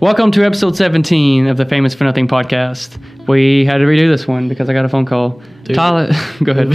Welcome to episode 17 of the Famous for Nothing podcast. We had to redo this one because I got a phone call. Dude. Tyler, go ahead.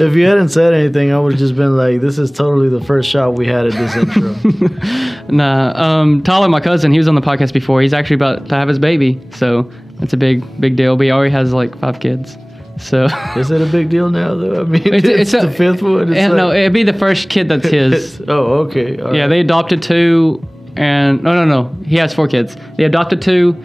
if you hadn't said anything, I would have just been like, "This is totally the first shot we had at this intro." nah, um, Tyler, my cousin, he was on the podcast before. He's actually about to have his baby, so it's a big, big deal. But he already has like five kids, so is it a big deal now? Though I mean, It's- it's, it's a- the fifth one. It's Yeah, no, it'd be the first kid that's his. oh, okay. all yeah, right. they adopted two, and no, no, no, he has four kids. They adopted two,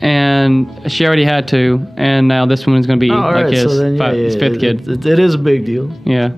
and she already had two, and now this one is going to be Oh, like right, his, so then, yeah, five- yeah, his fifth it- kid. It, it is a big deal. Yeah.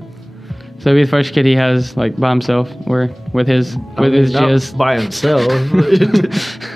So it'll be the first kid he has like by himself or with his I with mean, his not jizz. by himself.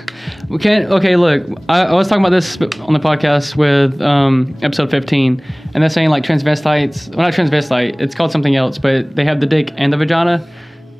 We can't. Okay, look, I, I was talking about this on the podcast with um, episode 15, and they're saying like transvestites. Well, not transvestite. It's called something else, but they have the dick and the vagina.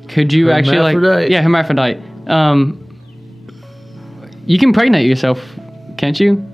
Could you actually like? Yeah, hermaphrodite. Um, you can pregnate yourself, can't you?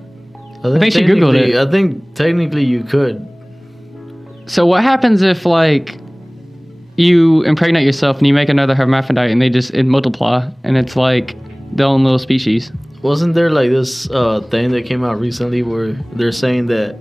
I think she Googled it. I think technically you could. So what happens if like you impregnate yourself and you make another hermaphrodite and they just it multiply and it's like their own little species? Wasn't there like this uh, thing that came out recently where they're saying that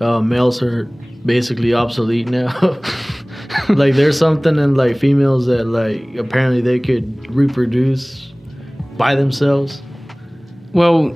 uh, males are basically obsolete now? like there's something in like females that like apparently they could reproduce by themselves. Well,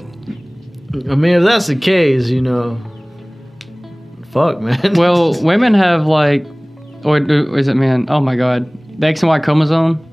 I mean, if that's the case, you know, fuck, man. well, women have like, or, do- is it man? Oh my god, the X and Y chromosome.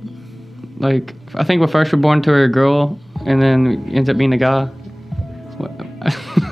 Like I think we're first we're born to a girl and then ends up being a guy.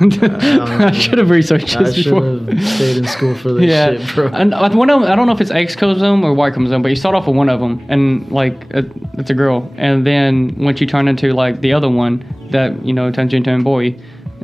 I should have researched I this should before. have stayed in school for this yeah, shit, bro. and uh, one of 'em- I don't know if it's X chromosome or Y chromosome, but you start off with one of them, and like it, it's a girl, and then once you turn into like the other one, that you know turns you into a boy,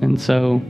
and so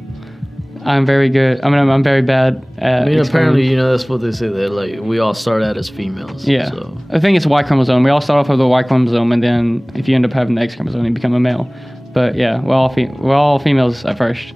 I'm very good. I mean, I'm, I'm very bad at. I mean, explaining- apparently, you know, that's what they say that like we all start out as females. Yeah, So I think it's Y chromosome. We all start off with the Y chromosome, and then if you end up having the X chromosome, you become a male. But yeah, we're all fe- we're all females at first.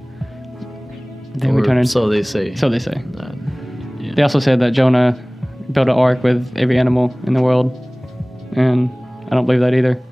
Then we or turn into. so they say. So they say. Uh, yeah. They also said that Jonah built an ark with every animal in the world, and I don't believe that either.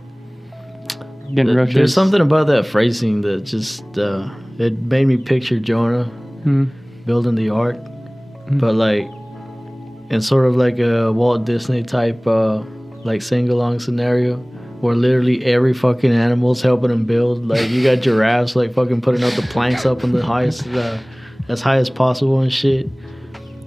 Getting There- roaches. There's something about that phrasing that just uh, it made me picture Jonah Hmm. building the ark, Mm-hmm. but like in sort of like a Walt Disney type uh, like sing along scenario where literally every fucking animal's helping them build. Like you got giraffes like fucking putting up the planks up on the highest uh, as high as possible and shit.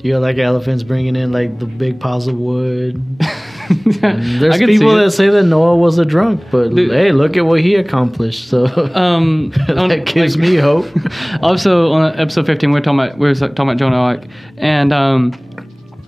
You got like elephants bringing in like the big piles of wood. There's people that say that Noah was a drunk, but Dude. hey, look at what he accomplished. So Um, on- that gives like- me hope. also on episode 15 we we're talking about we were talking about Jonah Ark and um,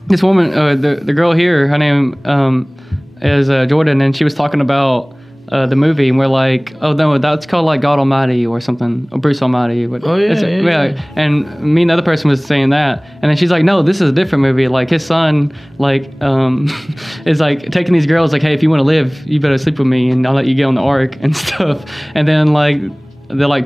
this woman uh, the the girl here her name um, is uh, Jordan and she was talking about uh, the movie and we're like oh no that's called like God Almighty or something or Bruce Almighty What- Oh, yeah, it's- yeah, yeah. and me and the other person was saying that and then she's like no this is a different movie like his son like um, is like taking these girls like hey if you want to live you better sleep with me and I'll let you get on the ark and stuff and then like they're like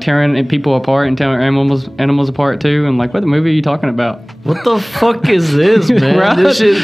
tearing people apart and tearing animals animals apart too. And like, what the movie are you talking about? What the fuck is this, man? Right? This shit.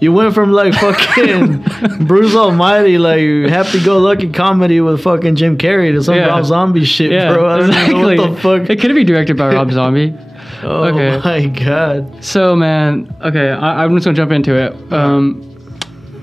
You went from like fucking Bruce Almighty, like happy-go-lucky comedy with fucking Jim Carrey to some Yeah. Rob Zombie shit, Yeah, bro. I don't exactly. know what the fuck. It could be directed by Rob Zombie. oh okay. my god. So man, okay, I, I'm just gonna jump into it. Um,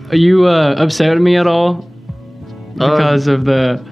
are you uh, upset with me at all because of the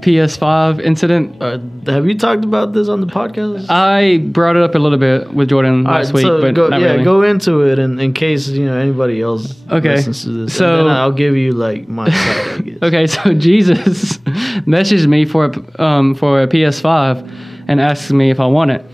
PS5 incident? Uh, have you talked about this on the podcast? I brought it up a little bit with Jordan All last right, week, so but go, yeah, really. go into it, and in case you know anybody else Okay, listens to this, so- I'll give you like my side. Okay, so Jesus messaged me for a, um, for a PS5 and asked me if I want it,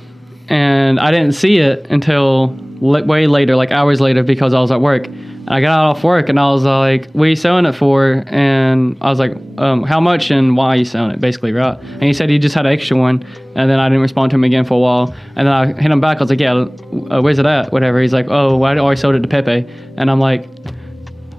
and I didn't see it until way later, like hours later, because I was at work. I got out off work and I was like, "What are you selling it for?" And I was like, um, "How much and why are you selling it?" Basically, right? And he said he just had an extra one, and then I didn't respond to him again for a while. And then I hit him back. I was like, "Yeah, uh, where's it at?" Whatever. He's like, "Oh, well, I already sold it to Pepe," and I'm like,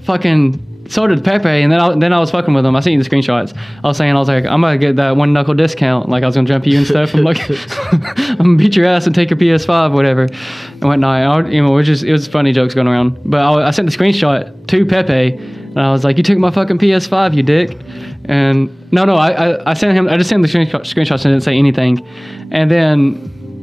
"Fucking." So did Pepe, and then I, then I was fucking with him. I you the screenshots. I was saying, I was like, I'm gonna get that one knuckle discount. Like I was gonna jump you and stuff. I'm like, I'm gonna beat your ass and take your PS5, whatever, and whatnot. I, you know, it was just it was funny jokes going around. But I, I sent the screenshot to Pepe, And I was like, "You took my fucking PS5, you dick." And no, no, I, I, I sent him. I just sent the screenshot, screenshots and didn't say anything. And then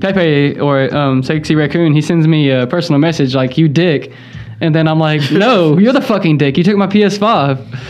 Pepe or um, Sexy Raccoon, he sends me a personal message like, "You dick." And then I'm like, "No, you're the fucking dick. You took my PS5."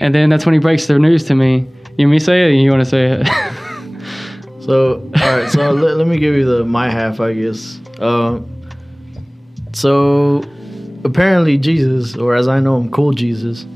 And then that's when he breaks the news to me. You want me to say it? You want to say it? So, all right. So let, let me give you the my half, I guess. Uh, so apparently Jesus, or as I know him, Cool Jesus.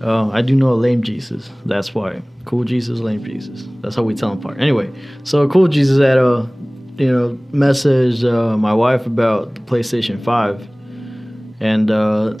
Uh, I do know a lame Jesus. That's why Cool Jesus, lame Jesus. That's how we tell him apart. Anyway, so Cool Jesus had a, you know, message uh, my wife about the PlayStation Five, and uh,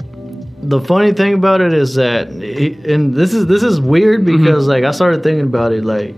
the funny thing about it is that, he, and this is this is weird because like I started thinking about it like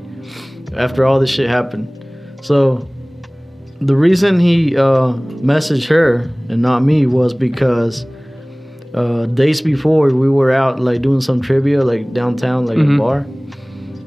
after all this shit happened. So the reason he uh, messaged her and not me was because uh, days before we were out like doing some trivia like downtown like Mhm. a bar,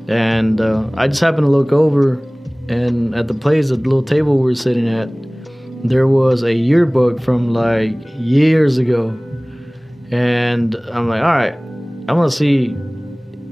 and uh, I just happened to look over, and at the place at the little table we were sitting at, there was a yearbook from like years ago, and I'm like, all right, I'm gonna see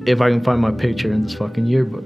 if I can find my picture in this fucking yearbook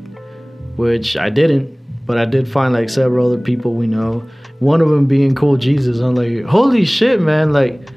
which I didn't, but I did find like several other people we know. One of them being Cool Jesus. I'm like, holy shit, man! Like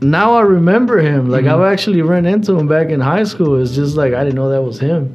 now I remember him. Like I've actually ran into him back in high school. It's just like I didn't know that was him.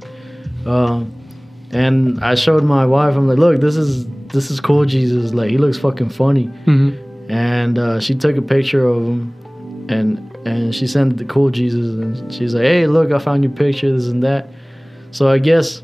Um, and I showed my wife. I'm like, look, this is this is Cool Jesus. Like he looks fucking funny. hmm And uh, she took a picture of him, and and she sent it to Cool Jesus, and she's like, "Hey, look, I found your pictures and that." So I guess,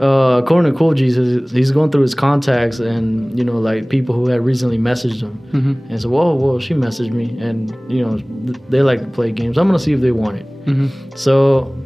uh, according to Cool Jesus, he's going through his contacts and you know like people who had recently messaged him, hmm and so whoa, whoa, she messaged me, and you know th- they like to play games. I'm gonna see if they want it. hmm So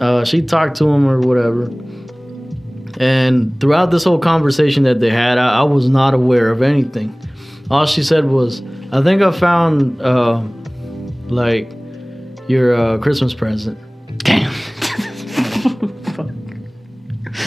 uh, she talked to him or whatever. And throughout this whole conversation that they had, I, I was not aware of anything. All she said was, I think I found uh, like your uh, Christmas present. Damn.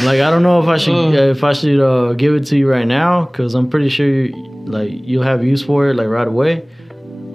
Like I don't know if I should uh, if I should uh, give it to you right now because I'm pretty sure you, like you'll have use for it like right away,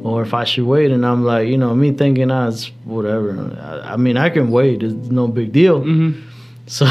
or if I should wait. And I'm like, you know, me thinking, ah, it's whatever. I, I mean, I can wait. It's no big deal. hmm So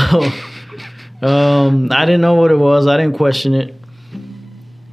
um, I didn't know what it was. I didn't question it.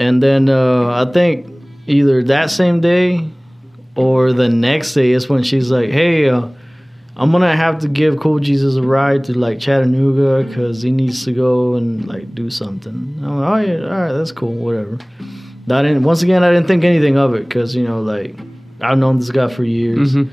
And then uh, I think either that same day or the next day is when she's like, "Hey, uh, I'm gonna have to give Cool Jesus a ride to like Chattanooga because he needs to go and like do something." I'm like, "Oh yeah, all right, that's cool, whatever." I didn't. Once again, I didn't think anything of it because you know, like I've known this guy for years hmm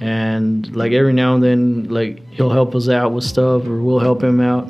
and like every now and then like he'll help us out with stuff or we'll help him out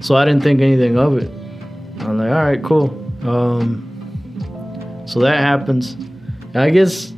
so i didn't think anything of it. I'm like all right cool. Um, so that happens. And i guess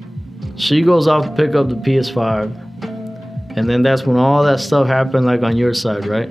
she goes off to pick up the ps5 and then that's when all that stuff happened like on your side right?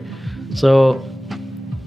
So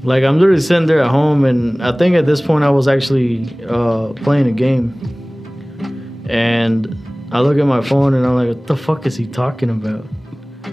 like i'm literally sitting there at home and i think at this point i was actually uh, playing a game. And I look at my phone and I'm like, what the fuck is he talking about?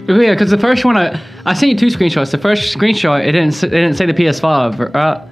Yeah, because the first one I I sent you two screenshots. The first screenshot it didn't it didn't say the PS5, uh,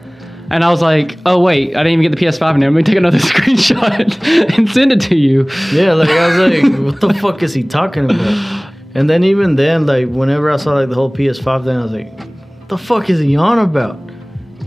and I was like, oh wait, I didn't even get the PS5 in there. Let me take another screenshot and send it to you. Yeah, like I was like, what the fuck is he talking about? And then even then, like whenever I saw like the whole PS5 thing, I was like, what the fuck is he on about?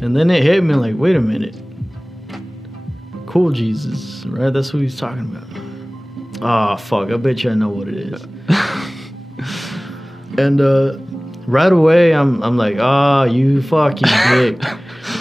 And then it hit me like, wait a minute. Cool Jesus, right? That's who he's talking about. Ah, fuck. I bet you I know what it is. and uh, right away, I'm I'm like, ah, you fucking dick.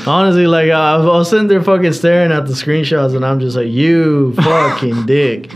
Honestly, like I, I was sitting there fucking staring at the screenshots, and I'm just like, you fucking dick.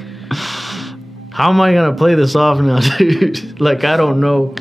How am I gonna play this off now, dude? like I don't know.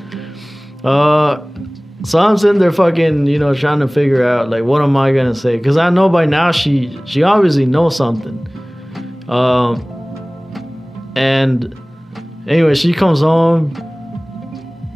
Uh, so I'm sitting there fucking, you know, trying to figure out like what am I gonna say? Cause I know by now she she obviously knows something. Um, and anyway, she comes home,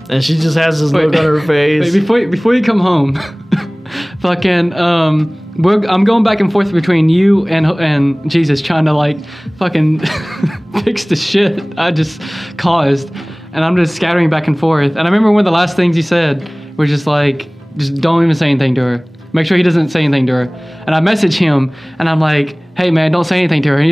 and she just has this look on her face. Wait, before you- before you come home, fucking um, we're, I'm going back and forth between you and and Jesus, trying to like fucking fix the shit I just caused, and I'm just scattering back and forth. And I remember one of the last things you said were just like, just don't even say anything to her. Make sure he doesn't say anything to her. And I message him, and I'm like, hey man, don't say anything to her. And he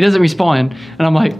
doesn't respond, and I'm like.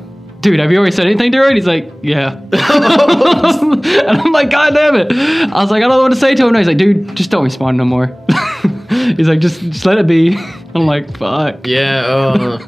Dude, have you already said anything to her? And he's like, yeah. and I'm like, God damn it. I was like, I don't know what to say to him. And he's like, dude, just don't respond no more. he's like, just, just let it be. I'm like, fuck. Yeah. Uh,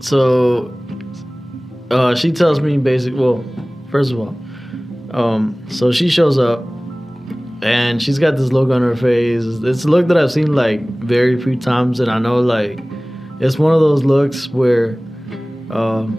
so, uh, she tells me basic. Well, first of all, um, so she shows up, and she's got this look on her face. It's a look that I've seen like very few times, and I know like it's one of those looks where, um,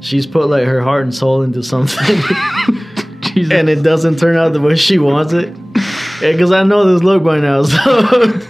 she's put like her heart and soul into something, Jesus. and it doesn't turn out the way she wants it. Because I know this look by now, so.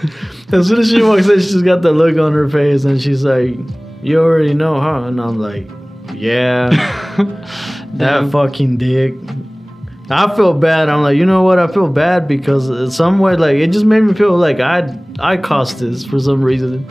As soon as she walks in, she's got that look on her face, and she's like, "You already know, huh?" And I'm like, "Yeah, that fucking dick." I feel bad. I'm like, you know what? I feel bad because in some way, like, it just made me feel like I I caused this for some reason.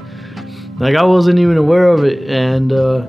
Like I wasn't even aware of it, and uh,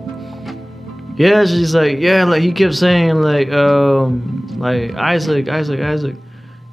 yeah, she's like, yeah, like he kept saying like, um, like Isaac, Isaac, Isaac,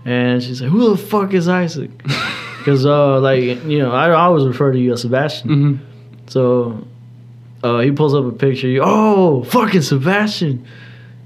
and she's like, who the fuck is Isaac? Because uh, like you know, I always refer to you as Sebastian. hmm So uh, he pulls up a picture. You, oh, fucking Sebastian.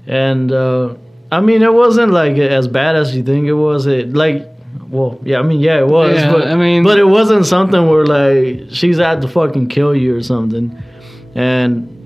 And uh, I mean, it wasn't like as bad as you think it was. It like, well, yeah, I mean, yeah, it was. Yeah, but I mean- but it wasn't something where like she's out to fucking kill you or something. And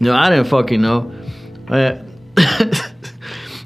no, I didn't fucking know. I,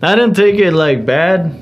I didn't take it like bad.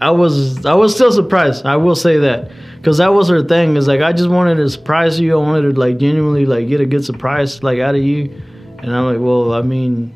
I was I was still surprised. I will say that because that was her thing. Is like I just wanted to surprise you. I wanted to like genuinely like get a good surprise like out of you. And I'm like, well, I mean,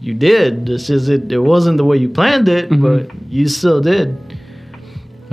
you did. This is it. It wasn't the way you planned it, Mhm. but you still did.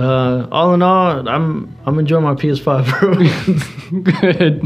Uh, all in all, I'm I'm enjoying my PS5, bro. Good.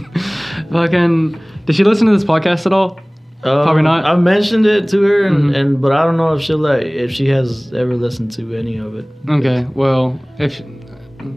Fucking. Did she listen to this podcast at all? Um, Probably not. I've mentioned it to her, and, Mhm. and but I don't know if she'll like if she has ever listened to any of it. Okay. Well, if she,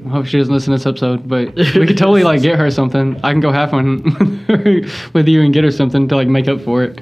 I hope she doesn't listen to this episode, but we could totally like get her something. I can go half one with you and get her something to like make up for it.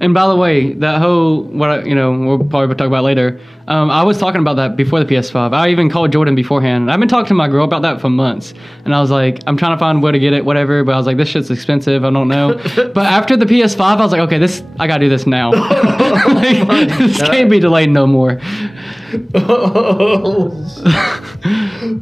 And by the way, that whole what I, you know we'll probably talk about later. Um, I was talking about that before the PS5. I even called Jordan beforehand. I've been talking to my girl about that for months, and I was like, I'm trying to find where to get it, whatever. But I was like, this shit's expensive. I don't know. but after the PS5, I was like, okay, this I gotta do this now. like, this can't be delayed no more.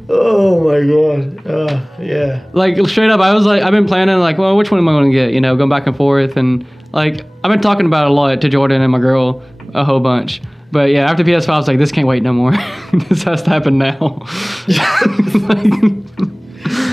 oh my god! Uh, yeah. like straight up, I was like, I've been planning like, well, which one am I going to get? You know, going back and forth, and like I've been talking about it a lot to Jordan and my girl a whole bunch. But yeah, after PS5, I was like, this can't wait no more. this has to happen now.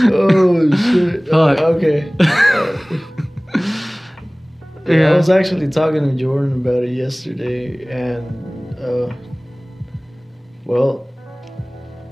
Oh shit. Uh, okay. Yeah. I was actually talking to Jordan about it yesterday, and uh, well,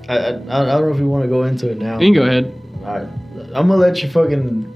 I, I I don't know if you want to go into it now. you can go ahead. Alright, I'm gonna let you fucking,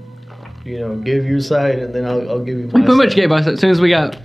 you know, give your side, and then I'll, I'll give you my. We pretty much gave us as soon as we got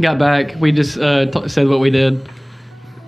got back. We just uh, t- said what we did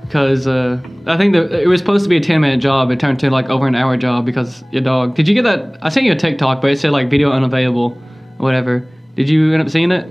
because uh, I think that it was supposed to be a ten minute job. It turned to like over an hour job because your dog. Did you get that? I sent you a TikTok, but it said like video unavailable, or whatever. Did you end up seeing it?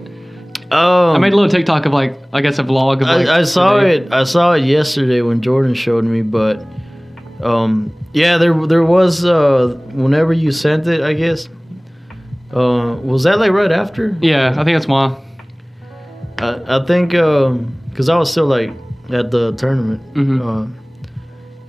Um, I made a little TikTok of like I guess a vlog of like I, I saw it. I saw it yesterday when Jordan showed me, but um, yeah, there there was uh, whenever you sent it, I guess. Uh, was that like right after? Yeah, I think that's why. I, I think because I was still like at the tournament, Mhm. uh,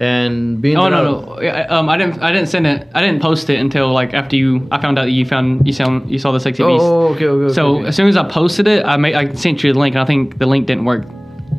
and being Oh I- no no, Yeah, um, I didn't I didn't send it. I didn't post it until like after you. I found out that you found you saw you saw the sexy beast. Oh, okay, okay. okay, So okay. as soon as I posted it, I made I sent you the link, and I think the link didn't work.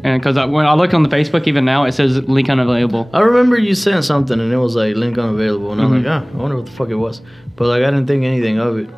And because when I look on the Facebook, even now it says link unavailable. I remember you sent something and it was like link unavailable, and I was Mhm. like, ah, I wonder what the fuck it was. But like, I didn't think anything of it.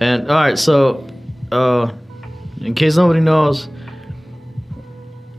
And all right, so uh, in case nobody knows,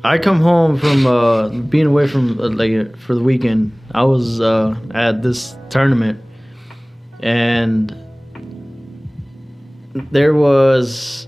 I come home from uh, being away from uh, like for the weekend. I was uh, at this tournament, and there was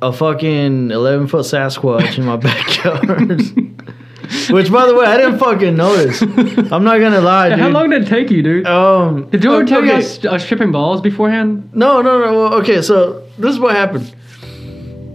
a fucking eleven foot Sasquatch in my backyard. Which, by the way, I didn't fucking notice. I'm not gonna lie, dude. How long did it take you, dude? Um, did you ever tell me I okay. was, I was stripping balls beforehand? No, no, no. Well, okay, so this is what happened.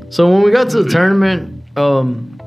So when we got to the tournament, um,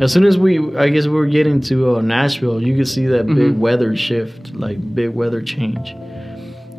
as soon as we, I guess we were getting to uh, Nashville, you could see that big Mhm. weather shift, like big weather change,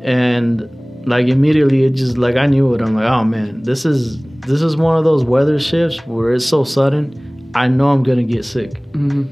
and like immediately it just like I knew it. I'm like, oh man, this is this is one of those weather shifts where it's so sudden. I know I'm gonna get sick. hmm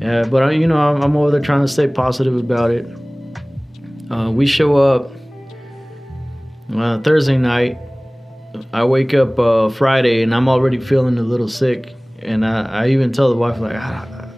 Yeah, but I, you know, I'm, I'm over there trying to stay positive about it. Uh, we show up uh, Thursday night. I wake up uh, Friday and I'm already feeling a little sick. And I, I even tell the wife like, "Ah,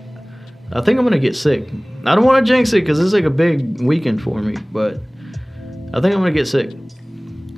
I think I'm gonna get sick. I don't want to jinx it because it's like a big weekend for me, but I think I'm gonna get sick.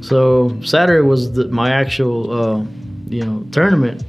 So Saturday was the, my actual, uh, you know, tournament,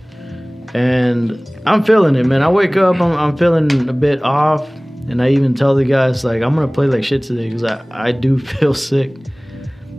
and I'm feeling it, man. I wake up, I'm, I'm feeling a bit off, and I even tell the guys like I'm gonna play like shit today because I, I do feel sick.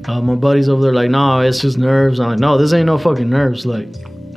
Uh, my buddies over there like, no, it's just nerves. I'm like, no, this ain't no fucking nerves. Like,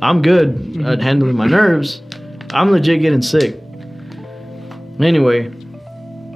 I'm good at handling my nerves. I'm legit getting sick. Anyway,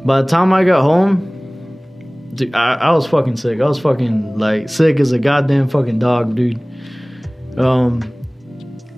by the time I got home, dude, I, I was fucking sick. I was fucking like sick as a goddamn fucking dog, dude. Um,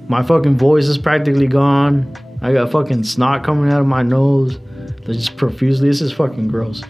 my fucking voice is practically gone. I got fucking snot coming out of my nose, just profusely. This is fucking gross.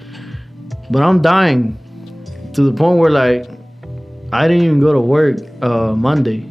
But I'm dying to the point where like I didn't even go to work uh, Monday.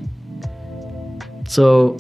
So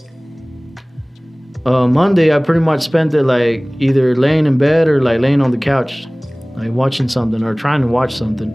uh, Monday I pretty much spent it like either laying in bed or like laying on the couch, like watching something or trying to watch something.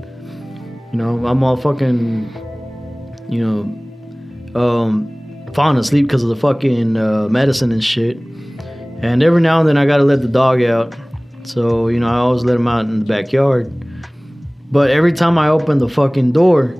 You know, I'm all fucking, you know, um, falling asleep because of the fucking uh, medicine and shit. And every now and then I gotta let the dog out. So, you know, I always let him out in the backyard. But every time I open the fucking door,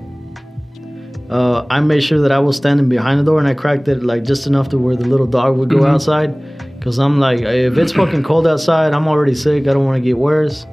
uh, I made sure that I was standing behind the door and I cracked it like just enough to where the little dog would go Mhm. outside. Cause I'm like, if it's fucking cold outside, I'm already sick. I don't want to get worse.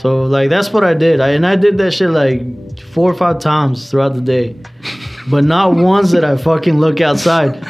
So like that's what I did. I, and I did that shit like four or five times throughout the day, but not once did I fucking look outside.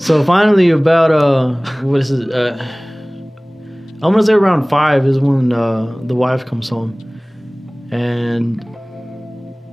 So finally, about uh, what is it? Uh, I'm gonna say around five is when uh, the wife comes home, and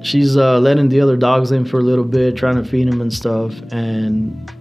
she's uh, letting the other dogs in for a little bit, trying to feed them and stuff. And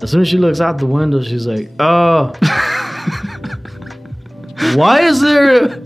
as soon as she looks out the window, she's like, "Oh, why is there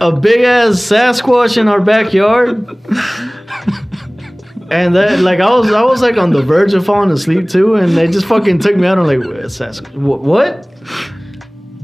a big ass Sasquatch in our backyard?" And then, like, I was, I was like on the verge of falling asleep too, and they just fucking took me out. I'm like, "What? Sasquatch? What?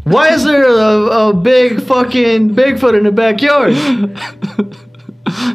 Why is there a, a big fucking Bigfoot in the backyard?"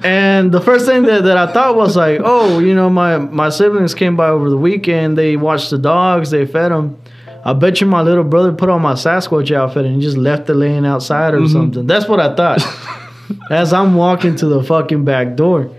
And the first thing that, that I thought was like, oh, you know, my, my siblings came by over the weekend. They watched the dogs. They fed them. I bet you my little brother put on my Sasquatch outfit and just left it laying outside or Mhm. something. That's what I thought. As I'm walking to the fucking back door.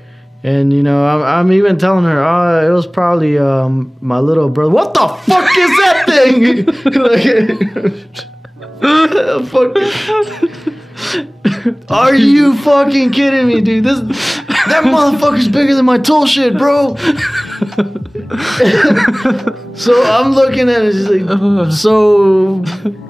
And, you know, I'm, I'm even telling her, oh, it was probably um, my little brother. What the fuck is that thing? fucking. Are you fucking kidding me, dude? This that motherfucker's bigger than my tool shed, bro. So I'm looking at it, she's like, so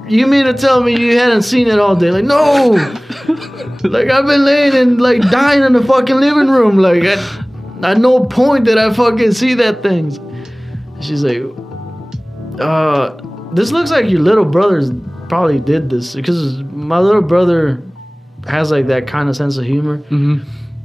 you mean to tell me you hadn't seen it all day? Like, no. Like I've been laying and like dying in the fucking living room. Like at, at no point did I fucking see that thing. She's like, uh, this looks like your little brother's probably did this because my little brother has like that kind of sense of humor. hmm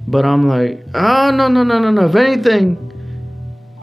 But I'm like, oh no no no no no. If anything,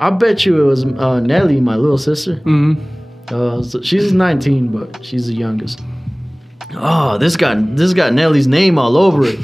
I bet you it was uh, Nelly, my little sister. Mm-hmm. Uh, so she's 19, but she's the youngest. Oh, this got this got Nelly's name all over it.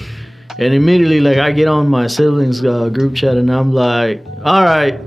And immediately, like, I get on my siblings uh, group chat, and I'm like, all right,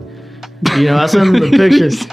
you know, I send them the pictures.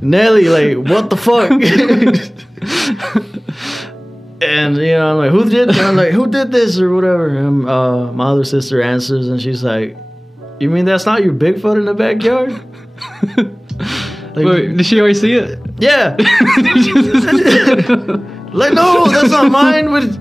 Nelly, like, what the fuck? and you know, I'm like, who did? I'm like, who did this or whatever? And uh, my other sister answers, and she's like, you mean that's not your Bigfoot in the backyard? Like, Wait, did she already see it? yeah. like, no, that's not mine. But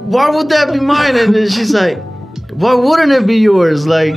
why would that be mine? And then she's like, why wouldn't it be yours? Like,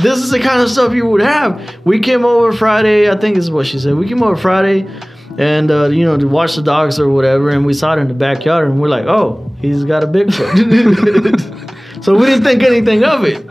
this is the kind of stuff you would have. We came over Friday. I think is what she said. We came over Friday, and uh, you know, to watch the dogs or whatever. And we saw it in the backyard, and we're like, oh, he's got a Bigfoot. so we didn't think anything of it.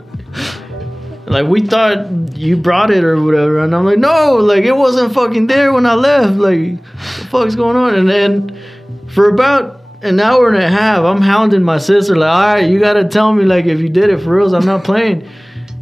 Like we thought you brought it or whatever, and I'm like, no, like it wasn't fucking there when I left. Like, what the fuck's going on? And then for about an hour and a half, I'm hounding my sister, like, all right, you gotta tell me like if you did it for reals. I'm not playing.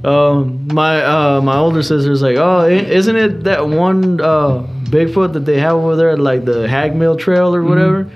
um, my uh, my older sister's like, oh, isn't it that one uh, Bigfoot that they have over there, at, like the Hagmill Trail or whatever?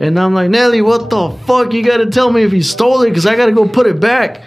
And I'm like, Nelly, what the fuck? You gotta tell me if he stole it, cause I gotta go put it back.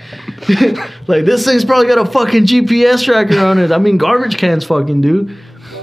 like this thing's probably got a fucking GPS tracker on it. I mean, garbage cans fucking do.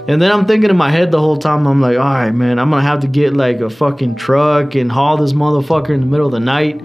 And then I'm thinking in my head the whole time, I'm like, all right, man, I'm gonna have to get like a fucking truck and haul this motherfucker in the middle of the night.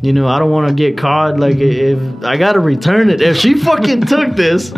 You know, I don't want to get caught. Like, if I gotta return it, if she fucking took this,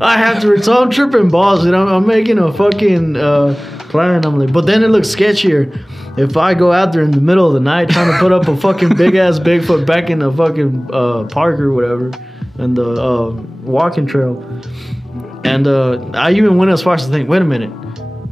I have to return. I'm tripping balls, and I'm, I'm making a fucking uh, plan. I'm like, but then it looks sketchier. If I go out there in the middle of the night trying to put up a fucking big ass Bigfoot back in the fucking uh, park or whatever, and the uh, walking trail, and uh, I even went as far as to think, wait a minute.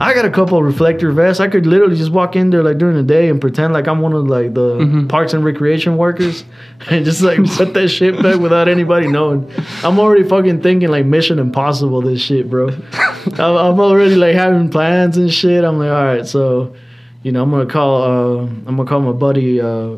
I got a couple of reflector vests. I could literally just walk in there like during the day and pretend like I'm one of like the Mhm. parks and recreation workers and just like put that shit back without anybody knowing. I'm already fucking thinking like Mission Impossible this shit, bro. I'm I'm already like having plans and shit. I'm like, all right, so you know, I'm gonna call. Uh, I'm gonna call my buddy, uh,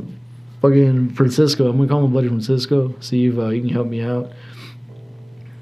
fucking Francisco. I'm gonna call my buddy Francisco. See if uh, he can help me out.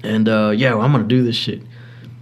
And uh, yeah, I'm gonna do this shit.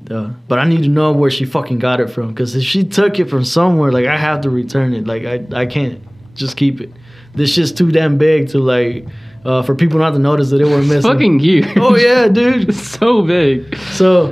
Uh, but I need to know where she fucking got it from. Because if she took it from somewhere, like I have to return it. Like I, I can't just keep it. This shit's too damn big to like uh, for people not to notice that it went missing. Fucking huge. Oh yeah, dude. It's so big. So,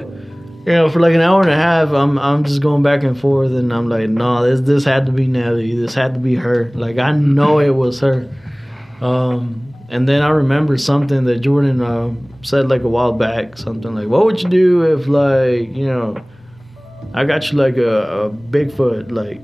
you know, for like an hour and a half, I'm I'm just going back and forth, and I'm like, no, this this had to be Nelly. This had to be her. Like I know it was her. Um, and then I remember something that Jordan uh, said like a while back. Something like, "What would you do if like you know, I got you like a, a Bigfoot like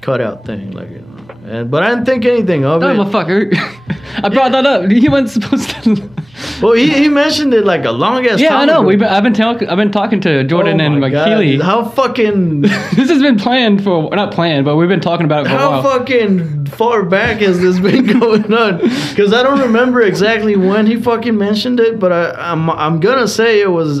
cutout thing, like." You know. And but I didn't think anything of Oh, it. motherfucker. I brought that up. He wasn't supposed to. Well, he, he mentioned it like a long ass. yeah, I know. ago. We've been, I've been talking. I've been talking to Jordan Oh and McKeely. How fucking this has been planned for not planned, but we've been talking about it for a How fucking far back has this been going on? Because I don't remember exactly when he fucking mentioned it, but I, I'm I'm gonna say it was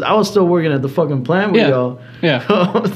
I was still working at the fucking plant with Yeah. y'all. Yeah.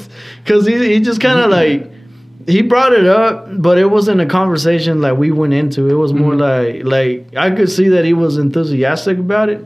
Because he he just kind of like he brought it up, but it wasn't a conversation like we went into. It was more Mm-hmm. like like I could see that he was enthusiastic about it.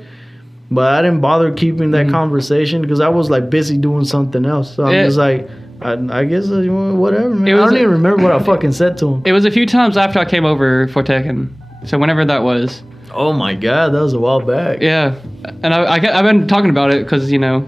But I didn't bother keeping that Mhm. conversation because I was like busy doing something else. So I'm It- just like, I, I guess uh, whatever, man. I don't a- even remember what I fucking said to him. It was a few times after I came over for Tekken. So whenever that was. Oh my god, that was a while back. Yeah. And I, I, have been talking about it because, you know,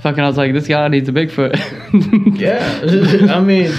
fucking I was like, this guy needs a Bigfoot. Yeah. I mean,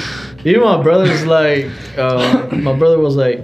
even my brother's like, uh, my brother was like,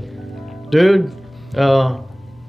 dude, uh,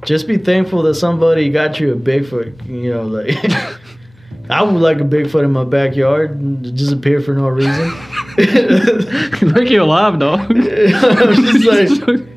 just be thankful that somebody got you a Bigfoot. You know, like, I would like a Bigfoot in my backyard and just appear for no reason. Make you alive, dog. I'm just like,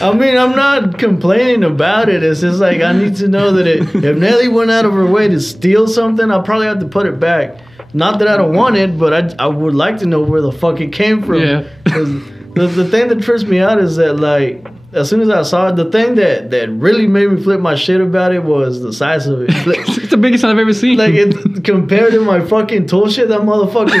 I mean, I'm not complaining about it. It's just like I need to know that it, if Nelly went out of her way to steal something, I'll probably have to put it back. Not that I don't want it, but I, I would like to know where the fuck it came from. Yeah. the, the thing that trips me out is that like as soon as I saw it, the thing that that really made me flip my shit about it was the size of it. Like, it's the biggest I've ever seen. like it compared to my fucking tool shit, that motherfucker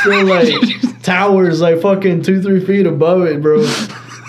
still like towers like fucking two, three feet above it, bro.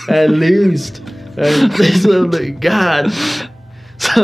At least. And so like, God. So,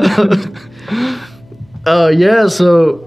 uh, yeah, so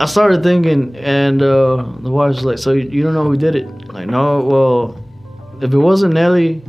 I started thinking, and uh, the wife was like, "So you, don't know who did it?" Like, no. Well, if it wasn't Nelly,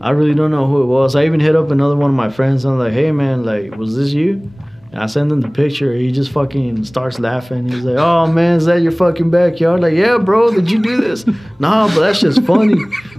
I really don't know who it was. I even hit up another one of my friends. And I'm like, "Hey, man, like, was this you?" And I send him the picture. He just fucking starts laughing. He's like, "Oh man, is that your fucking backyard?" Like, "Yeah, bro. Did you do this?" nah, but that's just funny.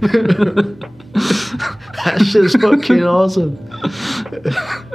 that's just fucking awesome.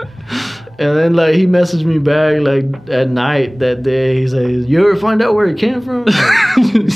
And then like he messaged me back like at night that day. He says, "You ever find out where it came from?" no. like,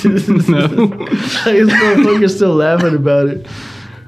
this motherfucker's still laughing about it.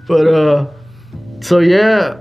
But uh, so yeah,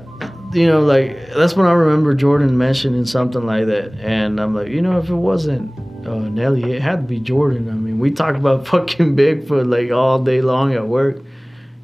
you know, like that's when I remember Jordan mentioning something like that, and I'm like, you know, if it wasn't uh, Nelly, it had to be Jordan. I mean, we talk about fucking Bigfoot like all day long at work.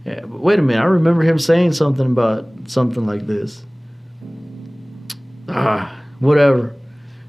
Yeah, but wait a minute, I remember him saying something about something like this. Ah, whatever.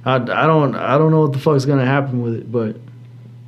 I, I don't I don't know what the fuck's gonna happen with it, but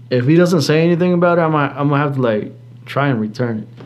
if he doesn't say anything about it, I might I'm gonna have to like try and return it.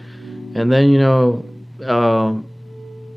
And then you know, um,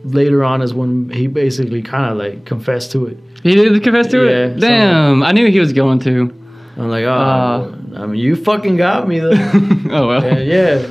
later on is when he basically kind of like confessed to it. He did confess to Yeah, it. Damn, I knew he was going to. I'm like, oh, Uh. I mean, you fucking got me though. oh well. yeah, yeah.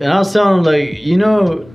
And I was telling him like, you know,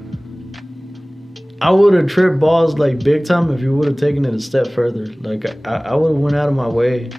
I would have tripped balls like big time if you would have taken it a step further. Like I, I would have went out of my way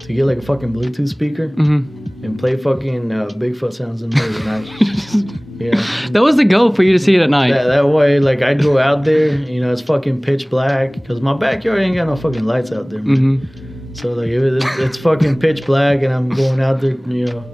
to get like a fucking Bluetooth speaker hmm and play fucking uh, Bigfoot sounds in the middle of the night. Yeah. That was the goal for you to see it at night. That, that way, like I'd go out there, you know, it's fucking pitch black because my backyard ain't got no fucking lights out there. man. hmm So like it, it's fucking pitch black, and I'm going out there, you know,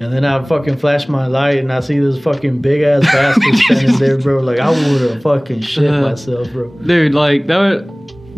and then I fucking flash my light, and I see this fucking big ass bastard standing there, bro. Like I would have fucking shit Uh. myself, bro. Dude, like that. Was,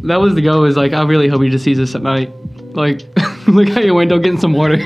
that was the goal. Is like I really hope he just sees this at night. Like, look out your window, getting some water.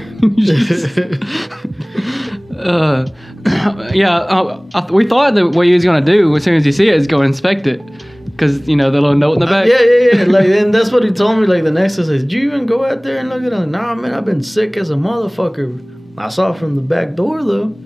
uh, yeah, uh, I, we thought that what he was gonna do as soon as you see it is go inspect it, because you know the little note in the back. yeah, yeah, yeah. Like, and that's what he told me. Like the next day, says, "Did you even go out there and look at it?" Nah, man, I've been sick as a motherfucker. I saw it from the back door though.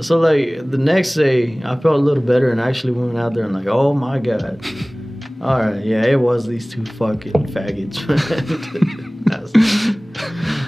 So like the next day, I felt a little better and actually went out there and like, oh my god. All right, yeah, it was these two fucking faggots. man.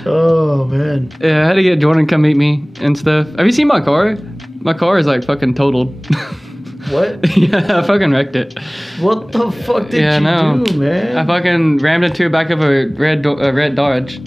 Oh man, Yeah, I had to get Jordan to come meet me and stuff. Have you seen my car? My car is like fucking totaled. what? yeah, I fucking wrecked it. What the fuck did Yeah, you know. do, man? I fucking rammed into the back of a red do- a red Dodge.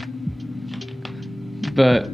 But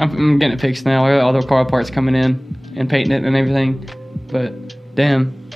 I'm, I'm getting it fixed now. I got all the car parts coming in and painting it and everything. But damn,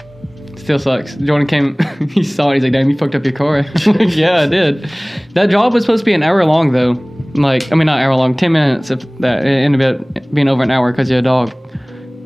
still sucks. Jordan came, he saw it. He's like, "Damn, you fucked up your car." Like, yeah, I did. That job was supposed to be an hour long though. Like, I mean, not hour long, ten minutes. If that it ended up being over an hour because you had a dog.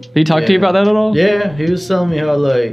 Did he talk to you about that at all? Yeah, he was telling me how like,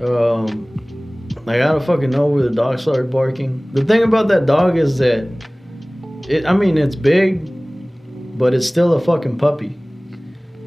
um, like out of fucking know where the dog started barking. The thing about that dog is that, it. I mean, it's big, but it's still a fucking puppy.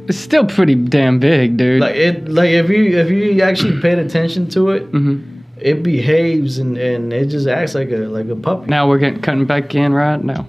It's still pretty damn big, dude. Like it, like if you if you actually paid attention to it, hmm it behaves and and it just acts like a like a puppy. Now we're getting cutting back in right now.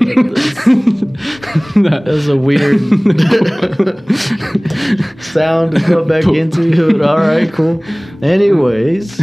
That's a weird sound to come back into. All right, cool. Anyways,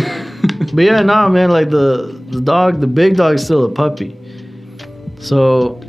but yeah, nah, man. Like the the dog, the big dog's still a puppy. So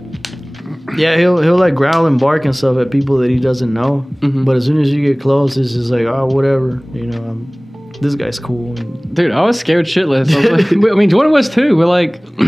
yeah, he'll he'll like growl and bark and stuff at people that he doesn't know. Mhm. But as soon as you get close, it's just like oh whatever, you know. I'm, this guy's cool. And Dude, I was scared shitless. I, like, I mean, Jordan was too. We're like,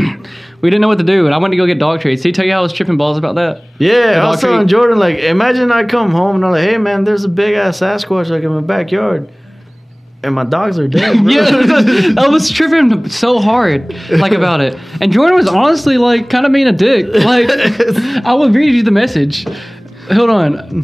we didn't know what to do, and I went to go get dog treats. Did he tell you how I was tripping balls about that? yeah, I was telling Jordan like, imagine I come home and I'm like, hey man, there's a big ass Sasquatch like in my backyard, and my dogs are dead. Yeah, I was tripping so hard, like about it. And Jordan was honestly like kind of being a dick. Like, I will read you the message. Hold on,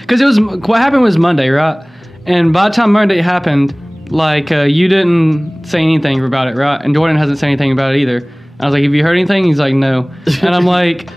because it was what happened was Monday, right? And by the time Monday happened, like uh, you didn't say anything about it, right? And Jordan hasn't said anything about it either. I was like, "Have you heard anything?" He's like, "No," and I'm like,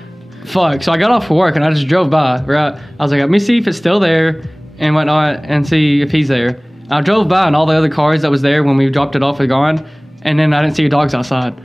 "Fuck!" So I got off work and I just drove by, right? I was like, "Let me see if it's still there and whatnot, and see if he's there." I drove by and all the other cars that was there when we dropped it off were gone, and then I didn't see your dogs outside.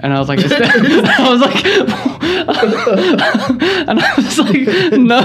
And I was like, I was like, and I was like, no.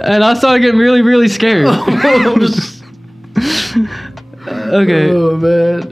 And I started getting really, really scared. okay. Oh man.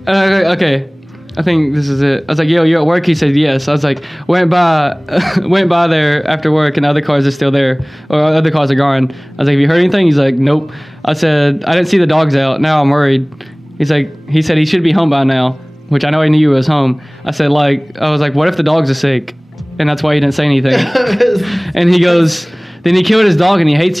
Uh, okay. I think this is it. I was like, "Yo, you at work?" He said, "Yes." I was like, "Went by, went by there after work, and other cars are still there, or other cars are gone." I was like, "Have you heard anything?" He's like, "Nope." I said, "I didn't see the dogs out. Now I'm worried." He's like, he said he should be home by now, which I know he knew you was home. I said, like, I was like, "What if the dogs are sick?" And that's why he didn't say anything. And he goes, then he killed his dog and he hates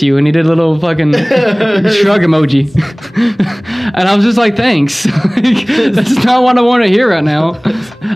you. And he did a little fucking shrug emoji. and I was just like, thanks. Like, That's not what I want to hear right now.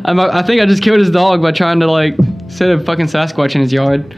I'm, I think I just killed his dog by trying to like set a fucking Sasquatch in his yard.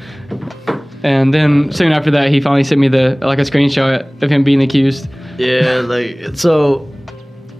And then soon after that, he finally sent me the like a screenshot of him being accused. yeah, like so.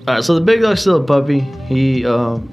All right, so the big dog's still a puppy. He, um,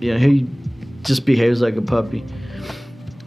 you know, he just behaves like a puppy.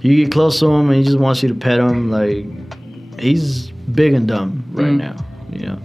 You get close to him and he just wants you to pet him. Like he's big and dumb right Mm. now. You know,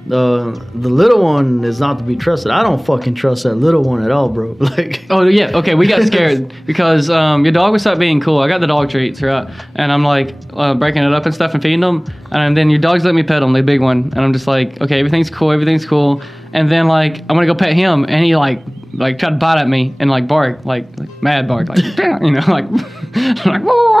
uh, the little one is not to be trusted. I don't fucking trust that little one at all, bro. Like, Oh yeah, okay. We got scared because um, your dog would stop being cool. I got the dog treats, right? And I'm like uh, breaking it up and stuff and feeding them, and then your dogs let me pet him, the big one, and I'm just like, okay, everything's cool, everything's cool. And then like I'm gonna go pet him, and he like like tried to bite at me and like bark, like, like mad bark, like you know, like like whoa,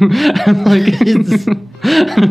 like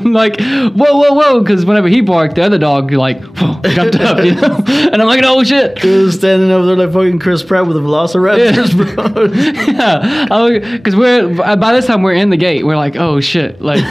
like whoa whoa whoa, because whenever he barked, the other dog like whoa, jumped up, you know, and I'm like oh shit. he was standing over there like fucking Chris Pratt with the Velociraptors, bro. yeah, oh, because we're uh, by this time we're in the gate. We're like, oh shit, like,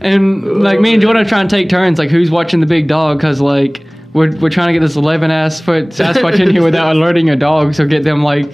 and like me and oh, Jordan are trying to take turns, like who's watching the big dog, because like we're we're trying to get this eleven ass foot Sasquatch in here without alerting your dog, so get them like,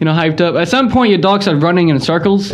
you know, hyped up. At some point, your dog started running in circles.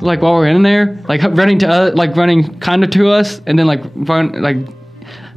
Like while we're in there, like running to us, like running kind of to us, and then like run, like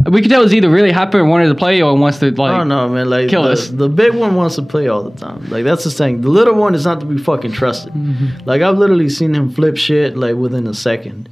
we could tell it was either really happy or wanted to play or wants to like. I don't know, man. Like Kill the, us. the big one wants to play all the time. Like that's the thing. The little one is not to be fucking trusted. Mm-hmm. Like I've literally seen him flip shit like within a second.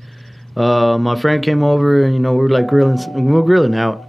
Uh, my friend came over and you know we were like grilling, we were grilling out,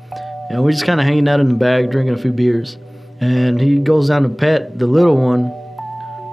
and we're just kind of hanging out in the bag, drinking a few beers. And he goes down to pet the little one,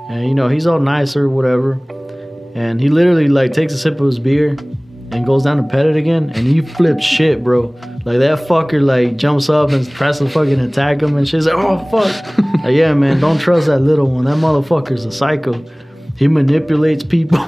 and you know he's all nice or whatever. And he literally like takes a sip of his beer and goes down to pet it again, and he flips shit, bro. Like that fucker like jumps up and tries to fucking attack him, and she's like, "Oh fuck!" like, yeah, man, don't trust that little one. That motherfucker's a psycho. He manipulates people.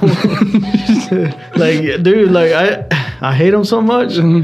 like, dude, like I, I hate him so much. I'm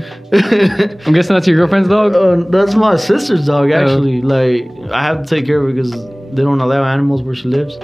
guessing that's your girlfriend's dog. Uh, that's my sister's dog, actually. Like, I have to take care of it because they don't allow animals where she lives.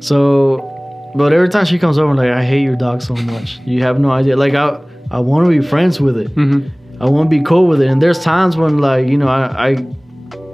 So, but every time she comes over, like, I hate your dog so much. You have no idea. Like, I, I want to be friends with it. hmm I want to be cool with it. And there's times when, like, you know, I, I,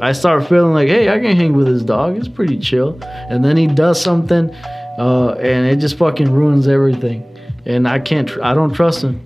I start feeling like, hey, I can hang with this dog. It's pretty chill. And then he does something, uh, and it just fucking ruins everything. And I can't, tr- I don't trust him.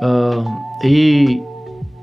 Um, he,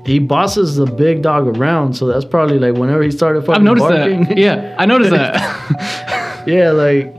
he bosses the big dog around, so that's probably like whenever he started fucking I've noticed barking. that. Yeah, I noticed that. yeah, like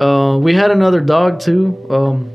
uh, we had another dog too. Um,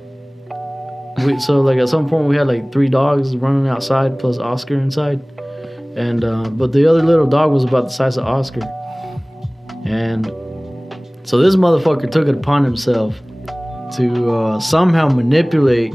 we, so like at some point we had like three dogs running outside plus Oscar inside, and uh, but the other little dog was about the size of Oscar, and so this motherfucker took it upon himself to uh, somehow manipulate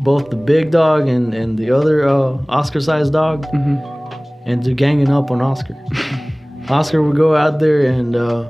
both the big dog and, and the other uh, Oscar-sized dog Mhm. into ganging up on Oscar. Oscar would go out there and uh,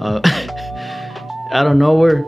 uh, out of nowhere,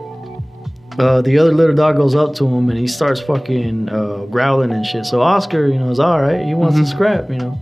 uh, the other little dog goes up to him and he starts fucking uh, growling and shit. So Oscar, you know, is all right. He wants to scrap, you know.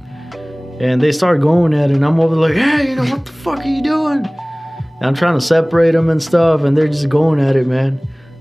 And they start going at it, and I'm over like, hey, you know, what the fuck are you doing? And I'm trying to separate them and stuff, and they're just going at it, man.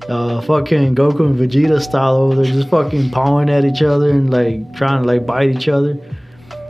Uh, fucking Goku and Vegeta style over there, just fucking pawing at each other and like trying to like bite each other.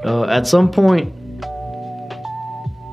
Uh, at some point,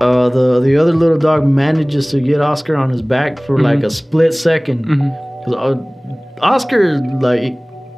uh, the the other little dog manages to get Oscar on his back for like a split 2nd Mhm. 'Cause, uh, Oscar, like,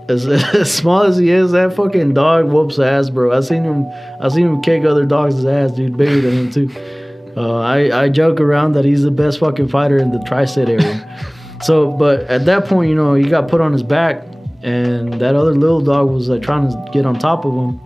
as, as small as he is, that fucking dog whoops ass, bro. I seen him, I seen him kick other dogs' ass, dude, bigger than him too. Uh, I I joke around that he's the best fucking fighter in the tri-state area. so, but at that point, you know, he got put on his back, and that other little dog was like trying to get on top of him.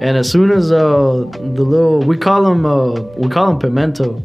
And as soon as uh the little we call him uh we call him Pimento.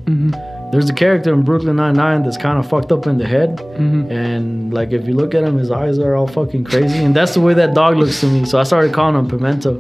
There's a character in Brooklyn Nine Nine that's kind of fucked up in the head, Mhm. and like if you look at him, his eyes are all fucking crazy, and that's the way that dog looks to me. So I started calling him Pimento.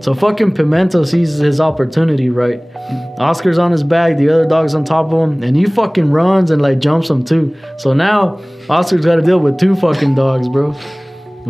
So fucking Pimento sees his opportunity, right? Oscar's on his back, the other dog's on top of him, and he fucking runs and like jumps him too. So now Oscar's got to deal with two fucking dogs, bro.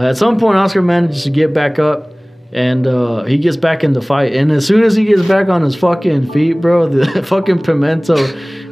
At some point, Oscar manages to get back up, and uh, he gets back in the fight. And as soon as he gets back on his fucking feet, bro, the fucking Pimento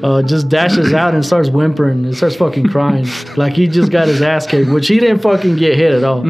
uh, just dashes out and starts whimpering and starts fucking crying like he just got his ass kicked, which he didn't fucking get hit at all.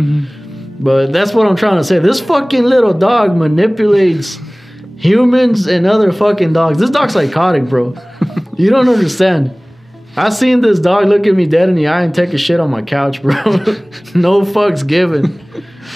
But that's what I'm trying to say. This fucking little dog manipulates humans and other fucking dogs. This dog's psychotic, bro. you don't understand. I seen this dog look at me dead in the eye and take a shit on my couch, bro. no fucks given.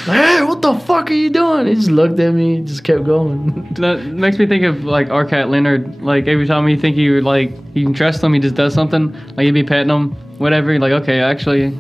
Like, hey, what the fuck are you doing? He just looked at me, just kept going. That makes me think of like our cat Leonard. Like every time you think you like you can trust him, he just does something. Like you'd be petting him, whatever. You're like, okay, actually,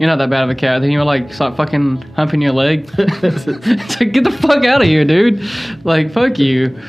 you're not that bad of a cat. Then you're like start fucking humping your leg. it's like get the fuck out of here, dude. Like fuck you.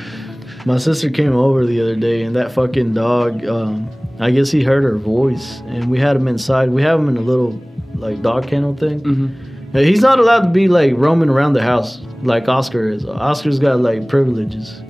My sister came over the other day, and that fucking dog. Um, I guess he heard her voice, and we had him inside. We have him in a little like dog kennel thing. hmm Uh, He's not allowed to be like roaming around the house like Oscar is. Oscar's got like privileges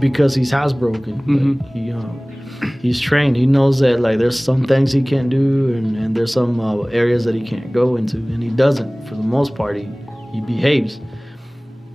because he's housebroken. Mhm. Like, he, um, he's trained. He knows that like there's some things he can't do, and, and there's some uh, areas that he can't go into, and he doesn't. For the most part, he he behaves.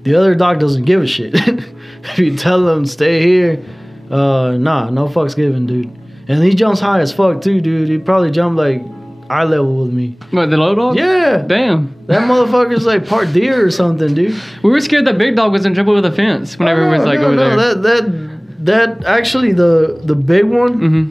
The other dog doesn't give a shit. if you tell him stay here, uh, nah, no fucks given, dude. And he jumps high as fuck too, dude. He probably jumped like eye level with me. What the low dog? Yeah. Damn. That motherfucker's like part deer or something, dude. We were scared that big dog was in trouble with a fence whenever Oh, it was like no, over no, there. That that that actually the the big one, hmm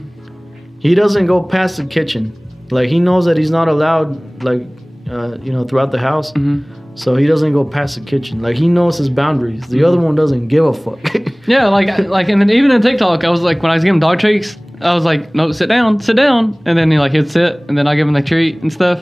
he doesn't go past the kitchen. Like he knows that he's not allowed, like uh, you know, throughout the house. hmm So he doesn't go past the kitchen. Like he knows his boundaries. The other one doesn't give a fuck. Yeah, like like, and then even in TikTok, I was like, when I was giving dog treats, I was like, no, sit down, sit down, and then he like he'd sit, and then I give him the treat and stuff,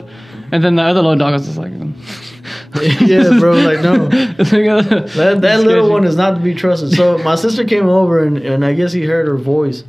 and then the other little dog was just like, yeah, bro. Like no. Uh, That, that little one is not to be trusted. So my sister came over and, and I guess he heard her voice,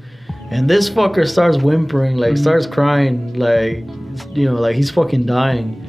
and this fucker starts whimpering, like Mhm. starts crying, like you know, like he's fucking dying.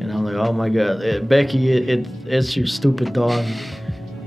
And I'm like, oh my god, Eh, Becky, it, it it's your stupid dog.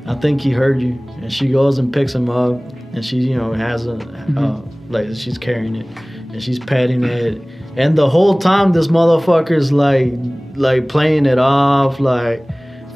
I think he heard you. And she goes and picks him up, and she you know has a uh, like she's carrying it, and she's patting it. And the whole time, this motherfucker's like, like playing it off, like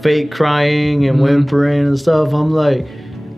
fake crying and Mhm. whimpering and stuff. I'm like,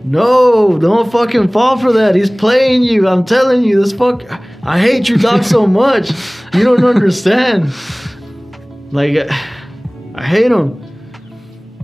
no, don't fucking fall for that. He's playing you. I'm telling you, this fuck. I hate your dog so much. You don't understand. Like, I hate him.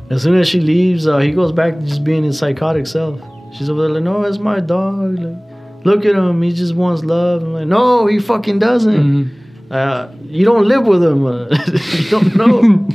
As soon as she leaves, uh, he goes back to just being his psychotic self. She's over there like, no, it's my dog. Like, look at him. He just wants love. I'm like, no, he fucking doesn't. Mhm. Uh, you don't live with him. Uh, you don't know.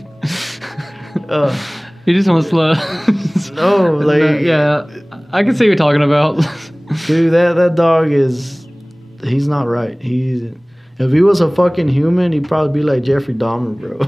uh, he just wants love. no, like yeah, I can see what you're talking about. dude, that that dog is he's not right. He's if he was a fucking human, he'd probably be like Jeffrey Dahmer, bro.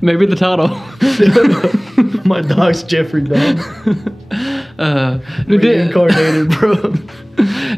Maybe the title. my dog's Jeffrey Dahmer, Uh, did, reincarnated, bro.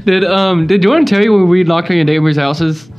did um did Jordan tell you when we knocked on your neighbors' houses?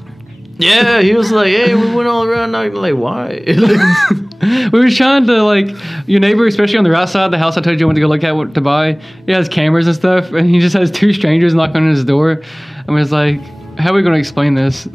Yeah, he was like, hey, we went all around knocking. Like, why? we were trying to like your neighbor, especially on the right side of the house. I told you I went to go look at what to buy. He has cameras and stuff, and he just has two strangers knocking on his door. I was like, "How are we going to explain this?"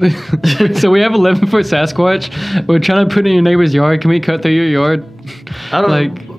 so we have 11 foot Sasquatch. We're trying to put in your neighbor's yard. Can we cut through your yard? I don't Like-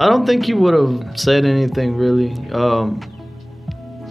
I don't think he would have said anything really. Um,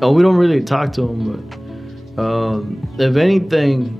oh, we don't really talk to him, but um, if anything,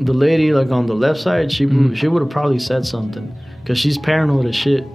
the lady like on the left side, she Mhm. she would have probably said something because she's paranoid as shit.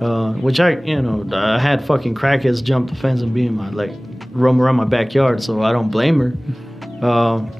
Uh, which I you know I had fucking crackheads jump the fence and be in my like roam around my backyard, so I don't blame her. Um,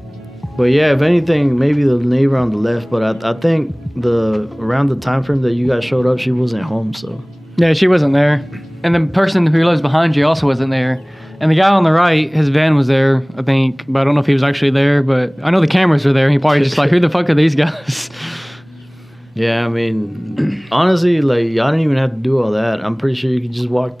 but yeah, if anything, maybe the neighbor on the left. But I, I think the around the time frame that you guys showed up, she wasn't home. So Yeah, she wasn't there, and the person who lives behind you also wasn't there. And the guy on the right, his van was there, I think, but I don't know if he was actually there. But I know the cameras were there. He probably just like, who the fuck are these guys? yeah, I mean, honestly, like y'all didn't even have to do all that. I'm pretty sure you could just walked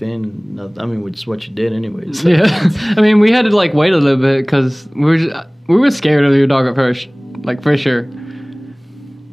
in. I mean, which is what you did anyways. yeah, I mean, we had to like wait a little bit because we were just, we were scared of your dog at first, like for sure.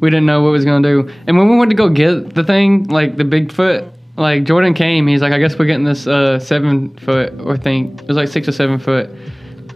We didn't know what was gonna do, and when we went to go get the thing, like the Bigfoot, like Jordan came, he's like, I guess we're getting this uh, seven foot or thing. It was like six or seven foot,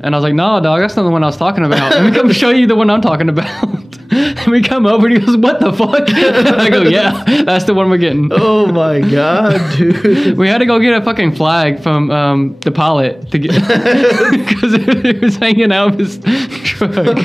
and I was like, No, dog, that's not the one I was talking about. Let me come show you the one I'm talking about. and we come over, and he goes, What the fuck? I go, Yeah, that's the one we're getting. oh my god, dude. We had to go get a fucking flag from um, the pilot to get because it was hanging out of his truck.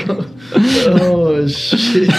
oh shit.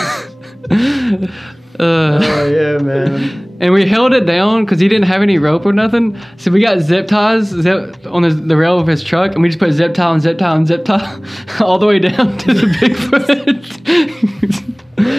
Uh, Oh yeah, man. and we held it down because he didn't have any rope or nothing. So we got zip ties zip on his, the rail of his truck, and we just put zip tie and zip tie and zip tie all the way down to the Bigfoot.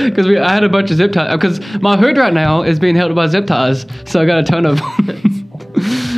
Because we, I had a bunch of zip ties. Because my hood right now is being held by zip ties, so I got a ton of them.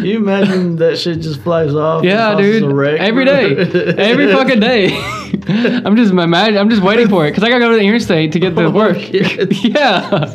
You imagine that shit just flies off? Yeah, dude. a wreck, Every. Every fucking day. I'm just. I'm just waiting for it because I gotta go to the interstate to get to Oh, work. yeah.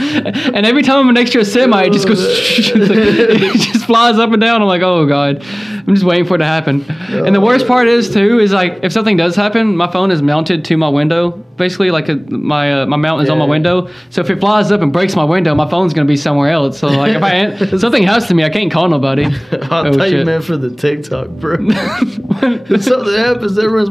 And every time I'm next to a semi, it just goes. it just flies up and down. I'm like, oh god. I'm just waiting for it to happen. And the worst part is too is like if something does happen, my phone is mounted to my window. Basically, like a, my uh, my mount is on my window. So if it flies up and breaks my window, my phone's gonna be somewhere else. So like if I something happens to me, I can't call nobody. I Oh, thought you shit. meant for the TikTok, bro. if something happens, that ruins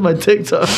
my TikTok.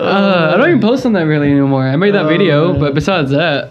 Uh, I don't even post on that really anymore. I made that Oh, video, man. but besides that,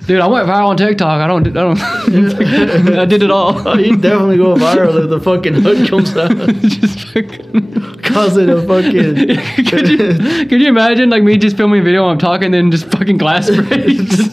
dude, I went viral on TikTok. I don't, I don't, I did it all. oh, you definitely go viral if the fucking hood comes out, just fucking. causing a fucking. could you could you imagine like me just filming a video while I'm talking, then just fucking glass breaks,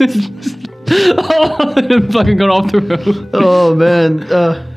oh, and fucking going off the road. oh man, uh,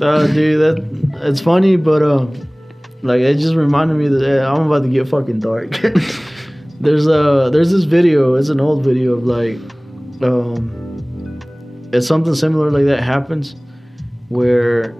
uh, dude, that it's funny, but uh, like it just reminded me that eh, I'm about to get fucking dark. there's a there's this video. It's an old video of like, um, it's something similar like that happens, where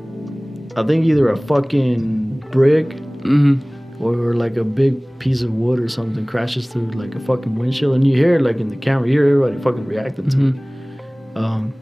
I think either a fucking brick hmm or like a big piece of wood or something crashes through like a fucking windshield, and you hear it like in the camera, you hear everybody fucking reacting to it. Um,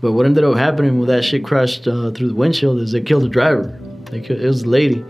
but what ended up happening when that shit crashed uh, through the windshield is it killed the driver. Kill it was a lady.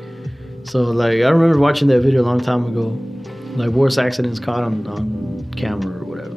So like I remember watching that video a long time ago, like worst accidents caught on, on camera or whatever.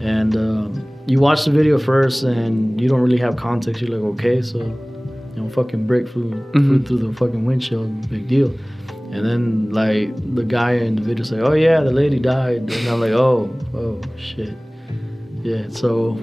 And um, you watch the video first and you don't really have context. You're like, okay, so you know, fucking brick flew, flew Mhm. through the fucking windshield, big deal. And then like the guy in the video say, oh yeah, the lady died, and I'm like, oh, oh shit. Yeah, so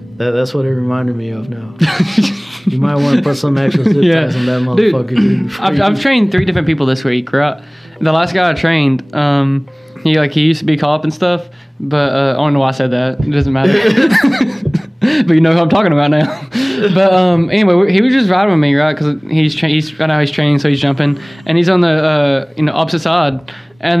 that, that's what it reminded me of now. you might want to put some extra zip Yeah. ties on that motherfucker. Dude, I've, I've trained three different people this week, right? The last guy I trained, um, he like he used to be cop and stuff, but uh, I don't know why I said that. It doesn't matter. but you know who I'm talking about now. but um, anyway, he was just riding with me, right? Because he's tra- he's right now he's training, so he's jumping, and he's on the uh, you know opposite side, and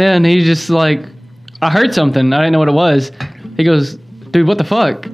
then he just like I heard something, I didn't know what it was. He goes, "Dude, what the fuck?"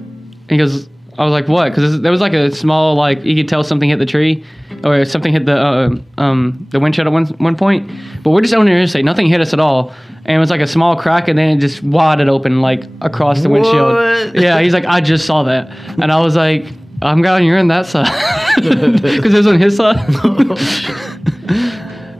He goes, I was like, what? Because there was like a small, like you could tell something hit the tree, or something hit the uh, um the windshield at one one point. But we're just on the interstate, nothing hit us at all, and it was like a small crack, and then it just wadded open like across the windshield. What? Yeah, he's like, I just saw that, and I was like, I'm glad you're on that side, because it was on his side.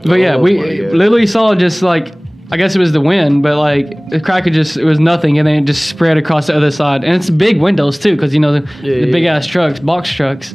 but yeah, Oh we literally saw just like I guess it was the wind, but like the crack had just it was nothing, and then it just spread across the other side, and it's big windows too, because you know the, Yeah, the yeah, big yeah. ass trucks, box trucks,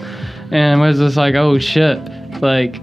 and I was just like, oh shit, like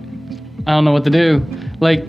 I don't know what to do. Like,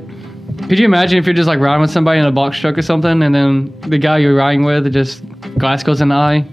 could you imagine if you're just like riding with somebody in a box truck or something, and then the guy you're riding with just glass goes in the eye,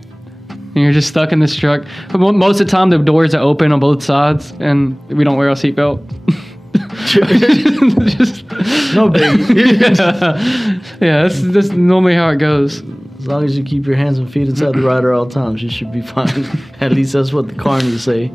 and you're just stuck in this truck. But most of the time, the doors are open on both sides, and we don't wear a seatbelt. just, no biggie. yeah, yeah, that's that's normally how it goes. As long as you keep your hands and feet inside the rider all times, you should be fine. At least that's what the carnies say.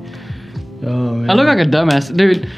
Oh man. I look like a dumbass, dude.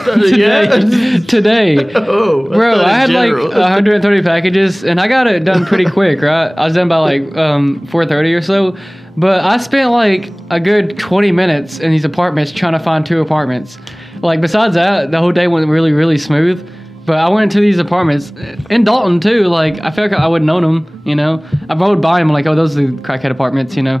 Yeah. today, today, Oh, bro, I in had like 130 packages, and I got it done pretty quick, right? I was done by like um 4:30 or so, but I spent like a good 20 minutes in these apartments trying to find two apartments. Like besides that, the whole day went really really smooth. But I went into these apartments in Dalton too. Like I feel like I wouldn't know them, you know. I rode by them like, oh, those are the crackhead apartments, you know.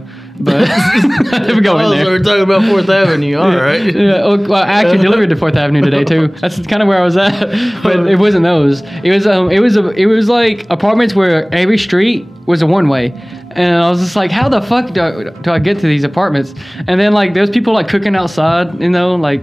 But I never go in Oh, there. so we're talking about Fourth Avenue. All right. Yeah, well, I actually delivered to Fourth Avenue today too. That's kind of where I was at, but it wasn't those. It was um, it was a, it was like apartments where every street was a one way, and I was just like, how the fuck do I, do I get to these apartments? And then like there's people like cooking outside, you know, like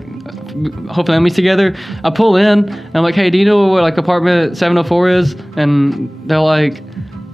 whole families together. I pull in, and I'm like, hey, do you know where like apartment 704 is? And they're like.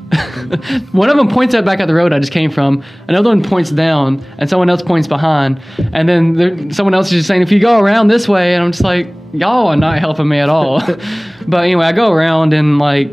one of them points out back at the road I just came from. Another one points down, and someone else points behind. And then there, someone else is just saying, "If you go around this way," and I'm just like, "Y'all are not helping me at all." but anyway, I go around and like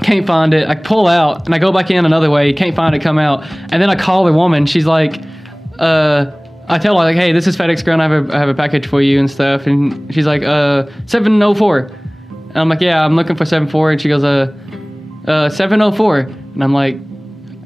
can't find it. I pull out and I go back in another way. Can't find it. Come out, and then I call the woman. She's like, uh. I tell her like, "Hey, this is FedEx Ground. I have a, I have a package for you and stuff." And she's like, "Uh, 704." And I'm like, "Yeah, I'm looking for 74." And she goes, "Uh, uh 704 and i'm like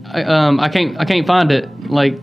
I, um i can't i can't find it like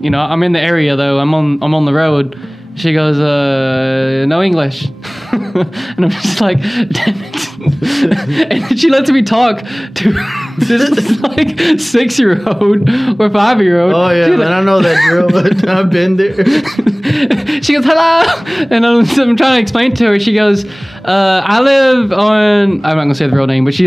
you know i'm in the area though i'm on i'm on the road She goes, uh, no English. and I'm just like, damn it. And she lets me talk to this like six year old or five year old. Oh yeah, man, I know that drill. But I've been there. she goes, hello. And I'm, I'm trying to explain to her. She goes, uh, I live on, I'm not going to say the real name, but she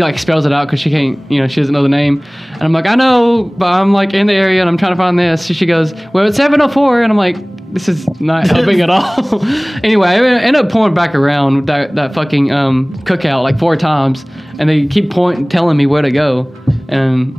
like spells it out because she can't, you know, she doesn't know the name. And I'm like, I know, but I'm like in the area and I'm trying to find this. So she goes, well, it's 704. And I'm like, this is not helping at all. anyway, I ended up pulling back around that, that fucking um, cookout like four times, and they keep point telling me where to go, and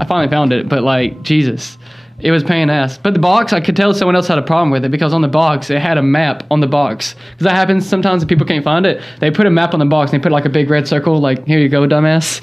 I finally found it. But like Jesus, it was paying ass. But the box, I could tell someone else had a problem with it because on the box it had a map on the box. Because that happens sometimes if people can't find it. They put a map on the box and they put like a big red circle, like here you go, dumbass.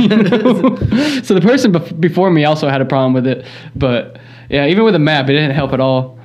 You know? so the person bef- before me also had a problem with it, but yeah, even with a map, it didn't help at all.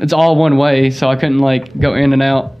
It's all one way, so I couldn't like go in and out.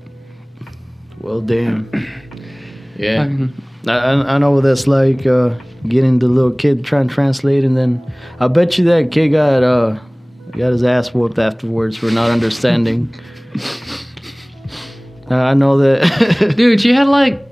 Well, damn. Yeah, I, I I know what that's like. Uh, getting the little kid trying to translate, and then I bet you that kid got uh got his ass whooped afterwards for not understanding. Uh, I know that. Dude, she had like,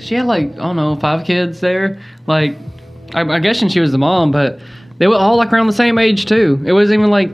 she had like I don't know five kids there. Like, I, I guess she was the mom, but they were all like around the same age too. It wasn't even like,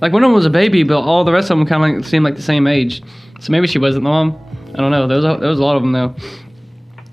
like one of them was a baby, but all the rest of them kind of like, seemed like the same age. So maybe she wasn't the mom. I don't know. There was a, there was a lot of them though.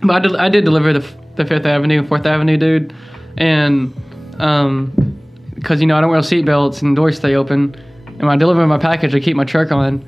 But I did, I did deliver the, the Fifth Avenue, Fourth Avenue dude, and um, because you know I don't wear seatbelts and doors stay open, and when I deliver my package, I keep my truck on.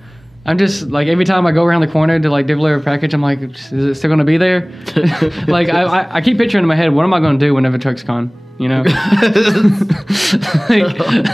I'm just like every time I go around the corner to like deliver a package, I'm like, is it still gonna be there? like I, I, I keep picturing in my head, what am I gonna do whenever truck's gone? You know, oh,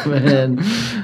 man.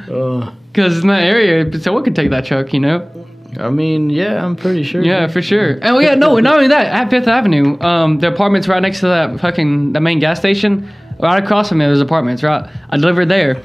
Oh. because in that area, someone could take that truck. You know. I mean, yeah, I'm pretty sure. Yeah, for sure. And oh yeah, no, not only that, at Fifth Avenue, um, the apartments right next to that fucking the main gas station, right across from me, there's apartments. Right, I delivered there.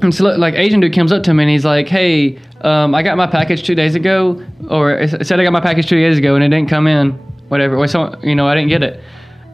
And so like Asian dude comes up to me and he's like, "Hey, um, I got my package two days ago, or it said I got my package two days ago and it didn't come in, whatever, or so you know I didn't get it."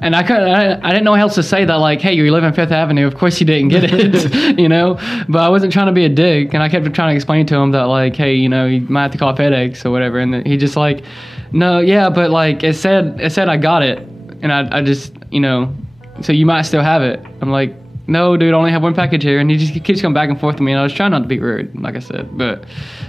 And I couldn't, I, I didn't know how else to say that. Like, hey, you live in Fifth Avenue. Of course you didn't get it, you know. But I wasn't trying to be a dick, and I kept trying to explain to him that, like, hey, you know, you might have to call FedEx or whatever. And he just like, no, yeah, but like it said, it said I got it, and I, I just, you know, so you might still have it. I'm like, no, dude, I only have one package here, and he just keeps coming back and forth with me. And I was trying not to be rude, like I said, but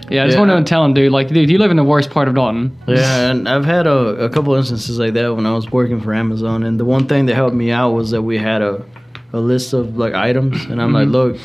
yeah, I just Yeah. wanted to tell him, dude, like, dude, you live in the worst part of Dalton. Yeah, and I've had a, a couple instances like that when I was working for Amazon. And the one thing that helped me out was that we had a, a list of like items, and I'm like, Mhm. look,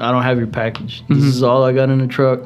I don't have your package. This Mhm. is all I got in the truck,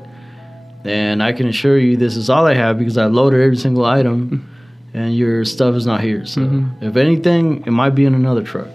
and I can assure you this is all I have because I loaded every single item, and your stuff is not here. So Mhm. if anything, it might be in another truck.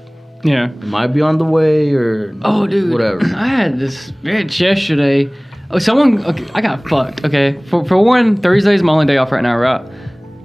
Yeah. It might be on the way or Oh, dude. whatever. I had this bitch yesterday. Oh, someone. Okay, I got fucked. Okay, for for one, Thursday's my only day off right now, right?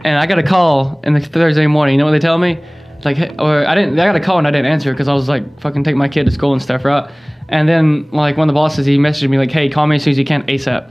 And I got a call in the Thursday morning. You know what they tell me? Like, hey, or I didn't. I got a call and I didn't answer because I was like, fucking take my kid to school and stuff, right? And then like one of the bosses, he messaged me like, hey, call me as soon as you can ASAP.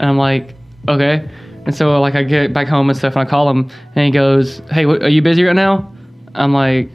And I'm like, okay. And so like I get back home and stuff, and I call him, and he goes, hey, what, are you busy right now? I'm like,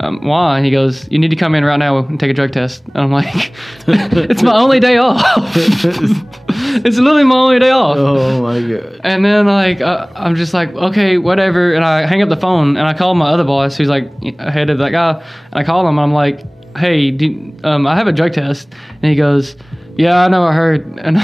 um, why? And he goes, you need to come in right now and take a drug test. And I'm like, it's my only day off. it's literally my only day off. Oh my god. And then like uh, I'm just like okay whatever, and I hang up the phone and I call my other boss who's like ahead of that guy, and I call him and I'm like, hey, do, um, I have a drug test, and he goes, yeah, I know, I heard, and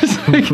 just like,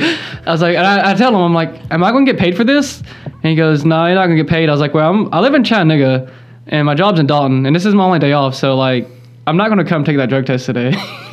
I was like, and I, I tell him I'm like, am I gonna get paid for this? And he goes, no, you're not gonna get paid. I was like, well, I'm, I live in Chattanooga, and my job's in Dalton, and this is my only day off, so like. I'm not gonna come take that drug test today.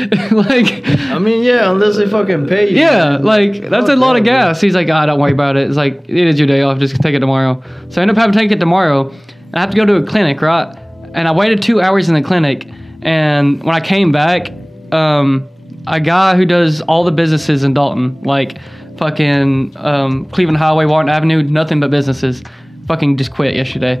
like, I mean, yeah, unless they fucking pay you. yeah, like that's a lot of that, gas. He's like, ah, don't worry about it. It's like it is your day off. Just take it tomorrow. So I end up having to take it tomorrow. And I have to go to a clinic, right? And I waited two hours in the clinic. And when I came back, um, a guy who does all the businesses in Dalton, like fucking um, Cleveland Highway, Warren Avenue, nothing but businesses, fucking just quit yesterday.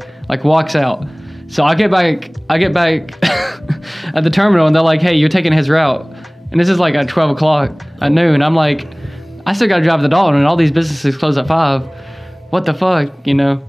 Like walks out. So I get back, I get back at the terminal, and they're like, "Hey, you're taking his route." And this is like at 12 o'clock at noon. I'm like, I still gotta drive the Dalton, and all these businesses close at five. What the fuck, you know?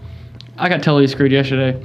I got totally screwed yesterday.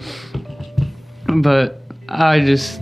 But I just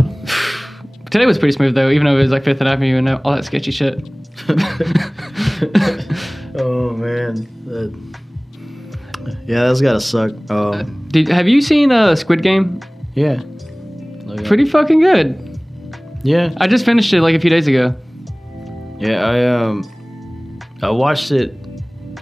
today was pretty smooth though, even though it was like Fifth and Avenue and all that sketchy shit. oh man, that, yeah, that's gotta suck. Um, Did have you seen uh, Squid Game? yeah, Like, Pretty fucking good. Yeah, I just finished it like a few days ago. yeah. I um, I watched it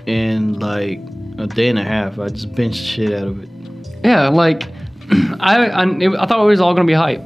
in like a day and a half. I just binged the shit out of it. Yeah, like I I, it, I thought it was all gonna be hype,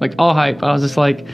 like all hype. I was just like,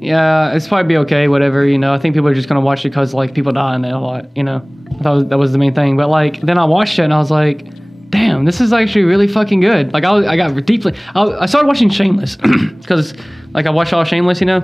yeah, it's probably be okay, whatever. You know, I think people are just gonna watch it because like people die in it a lot. You know, that was that was the main thing. But like then I watched it and I was like, damn, this is actually really fucking good. Like I was, I got deeply. I, I started watching Shameless because like I watched all Shameless, you know.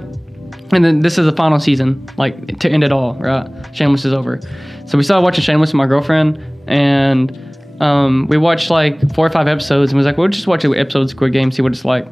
And then this is the final season, like to end it all, right? Shameless is over. So we started watching Shameless with my girlfriend, and um, we watched like four or five episodes, and was like, we'll just watch an episode of Squid Game, see what it's like.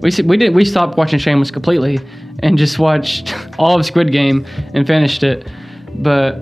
We we did we stopped watching Shameless completely, and just watched all of Squid Game and finished it. But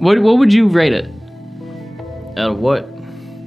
what what would you rate it? Out of what?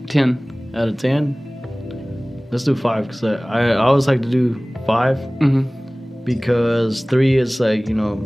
Ten. Out of ten? Let's do five because I, I always like to do five Mm-hmm. because three is like you know,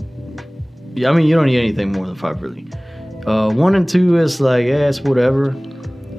I mean you don't need anything more than five really. Uh, one and two is like yeah, it's whatever.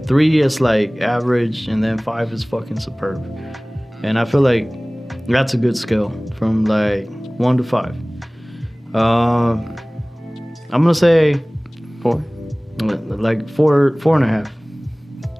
Three is like average, and then five is fucking superb. And I feel like that's a good scale from like one to five. Uh, I'm gonna say Four. like four, four and a half.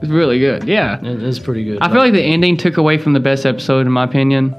It's really good. Yeah. It's pretty good. I feel like the ending took away from the best episode, in my opinion.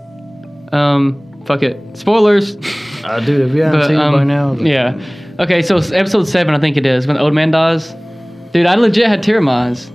Um, fuck it. Spoilers. uh, do. if you haven't But, seen um, it by now, then- yeah. Okay, so episode seven, I think it is, when the old man dies. Dude, I legit had tear in.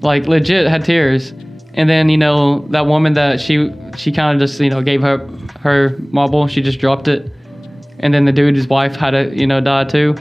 Like legit had tears. And then you know that woman that she she kind of just you know gave her her marble. She just dropped it. And then the dude, his wife, had to you know die too.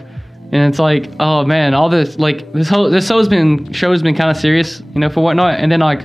And it's like, oh man, all this like this whole this show's been show's been kind of serious, you know, for whatnot. And then like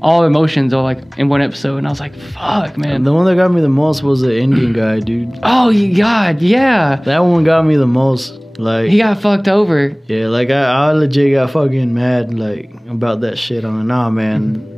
all emotions are like in one episode, and I was like, fuck, man. the one that got me the most was the Indian guy, dude. Oh, God, yeah. That one got me the most. Like, He got fucked over. yeah, like I, I legit got fucking mad, like about that shit. On nah, man,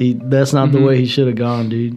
he that's not Mhm. the way he should have gone, dude.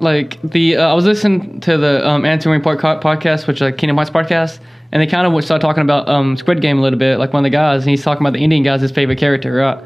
Like the uh, I was listening to the um, Answering Part podcast, which is like Kingdom Hearts podcast, and they kind of started talking about um, Squid Game a little bit. Like one of the guys, and he's talking about the Indian guy's his favorite character, right?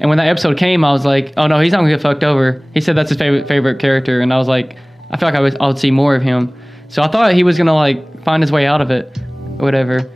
And when that episode came, I was like, oh no, he's not gonna get fucked over. He said that's his favorite favorite character, and I was like, I feel like I would I would see more of him. So I thought he was gonna like find his way out of it, or whatever.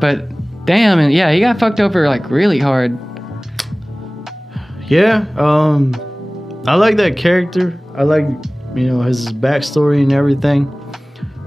But damn, and yeah, he got fucked over like really hard. Yeah, um, I like that character. I like, you know, his backstory and everything.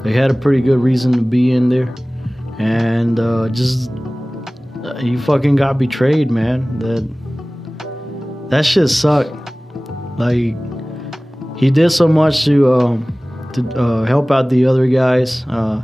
They had a pretty good reason to be in there, and uh, just uh, he fucking got betrayed, man. That that shit sucked. Like he did so much to um, to uh, help out the other guys. Uh,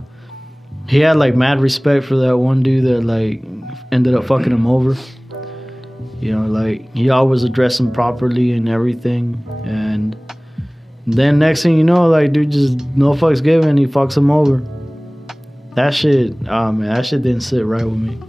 he had like mad respect for that one dude that like ended up fucking him over. You know, like he always addressed him properly and everything. And then next thing you know, like dude just no fucks given, he fucks him over. That shit, oh man, that shit didn't sit right with me.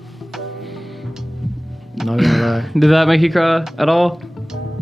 Not gonna lie. Did that make you cry at all?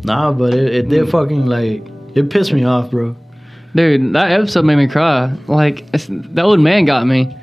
Nah, but it, it did mm. fucking like it pissed me off, bro. Dude, that episode made me cry. Like, it's, the old man got me.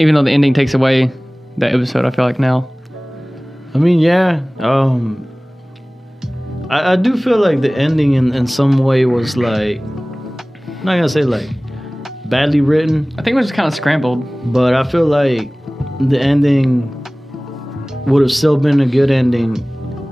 Even though the ending takes away that episode, I feel like now. I mean, yeah. Um, I, I do feel like the ending in, in some way was like, I'm not gonna say like badly written, I think it was just kind of scrambled. but I feel like the ending would have still been a good ending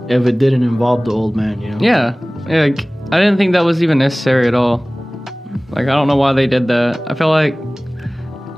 if it didn't involve the old man. You know? Yeah. Like, I didn't think that was even necessary at all. Like, I don't know why they did that. I feel like,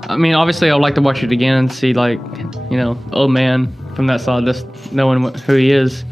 I mean, obviously, I'd like to watch it again and see, like, you know, old man from that side, just knowing what, who he is.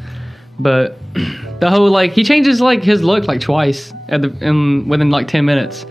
But the whole, like, he changes, like, his look, like, twice at the, in, within, like, 10 minutes.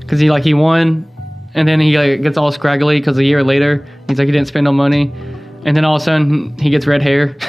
Because he, like, he won, and then he, like, gets all scraggly because a year later, he's like, he didn't spend no money. And then all of a sudden, he gets red hair.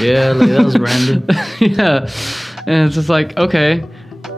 Yeah, like that was random. yeah. And it's just like, okay.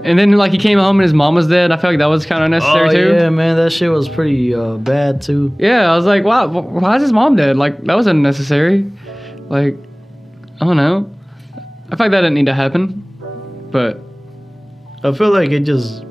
And then like he came home and his mom was dead. I felt like that was kind of necessary oh too. yeah, man, that shit was pretty uh, bad too. Yeah, I was like, wow, why is his mom dead? Like that was unnecessary. Like, I don't know. I feel like that didn't need to happen. But I feel like it just,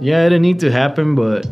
yeah, it didn't need to happen, but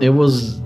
it was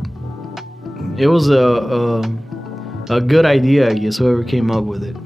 it was a, a a good idea, I guess, whoever came up with it,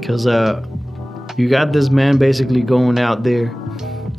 because uh, you got this man basically going out there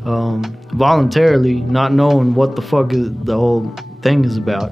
um, voluntarily, not knowing what the fuck is, the whole thing is about,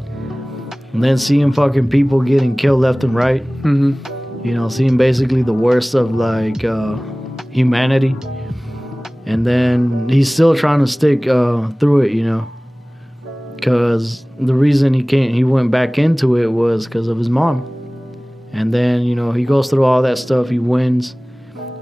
and then seeing fucking people getting killed left and right. hmm You know, seeing basically the worst of like uh, humanity, and then he's still trying to stick uh, through it. You know, because the reason he can't, he went back into it was because of his mom. And then you know he goes through all that stuff. He wins,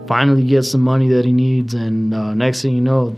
finally gets the money that he needs, and uh, next thing you know,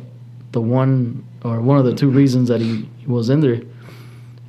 the one or one of the two reasons that he, was in there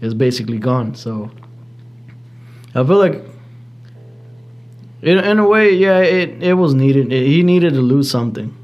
is basically gone. So I feel like in, in a way, yeah, it, it was needed. It, he needed to lose something,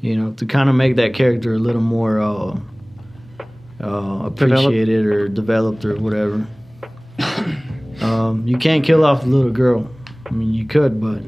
you know, to kind of make that character a little more uh, uh, appreciated or developed or whatever. um, you can't kill off the little girl. I mean, you could, but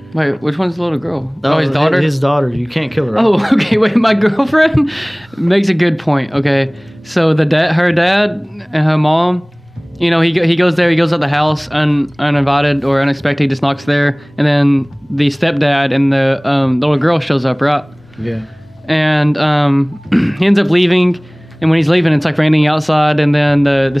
Wait, which one's the little girl? oh, his daughter. His daughter. You can't kill her. Oh, okay. Wait, my girlfriend makes a good point. Okay, so the dad, her dad, and her mom. You know, he he goes there. He goes out the house un, uninvited or unexpected. He just knocks there, and then the stepdad and the um, little girl shows up, right? yeah. And um, he ends up leaving. And when he's leaving, it's like raining outside. And then the, the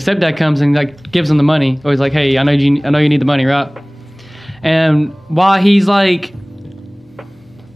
stepdad comes and like gives him the money. Or he's like, "Hey, I know you I know you need the money, right?" And while he's like,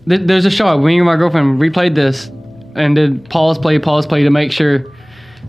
th- there's a shot. Me and my girlfriend replayed this and did pause play, pause play to make sure.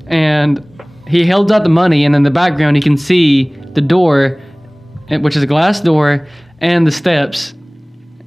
And he held out the money, and in the background, he can see the door, eh, which is a glass door, and the steps.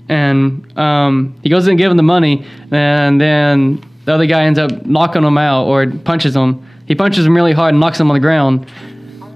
And um, he goes in and gives him the money, and then the other guy ends up knocking him out or punches him. He punches him really hard and knocks him on the ground.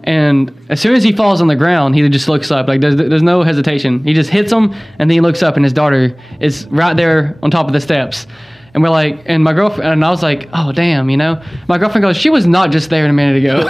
And as soon as he falls on the ground, he just looks up. Like there's, there's no hesitation. He just hits him, and then he looks up, and his daughter is right there on top of the steps. And we're like, and my girlfriend, and I was like, oh damn, you know. My girlfriend goes, she was not just there a minute ago.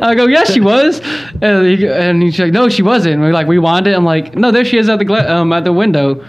I go, yeah, she was. And, he, and she's like, no, she wasn't. And we like rewind it. I'm like, no, there she is at the gla- um, at the window.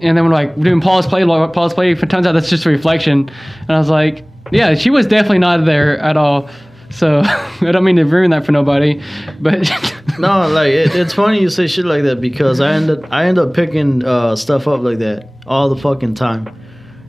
And then we're like we're doing pause play, pause play. It turns out that's just a reflection. And I was like, yeah, she was definitely not there at all. So I don't mean to ruin that for nobody, but No, like it, it's funny you say shit like that because I end up I end up picking uh, stuff up like that all the fucking time.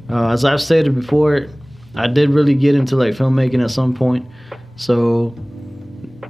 Uh, as I've stated before, I did really get into like filmmaking at some point, so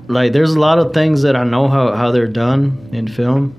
like there's a lot of things that I know how how they're done in film,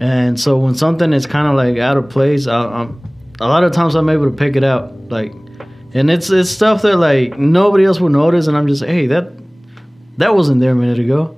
and so when something is kind of like out of place, I, I'm a lot of times I'm able to pick it out like. And it's it's stuff that like nobody else will notice, and I'm just hey that that wasn't there a minute ago,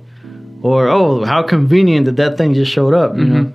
or oh how convenient that that thing just showed up, you know,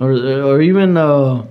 or or even uh,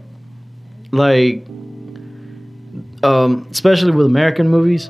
like um, especially with American movies,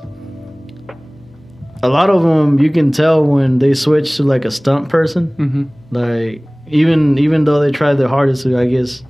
a lot of them you can tell when they switch to like a stunt person, hmm like even even though they try their hardest to I guess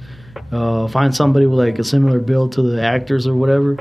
uh, find somebody with like a similar build to the actors or whatever,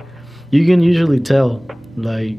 you can usually tell like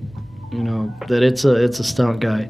you know that it's a it's a stunt guy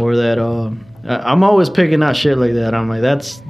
or that um I- I'm always picking out shit like that. I'm like that's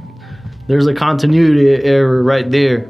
there's a continuity error right there,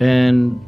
and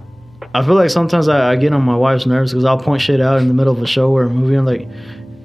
I feel like sometimes I, I get on my wife's nerves because I'll point shit out in the middle of a show or a movie. I'm like,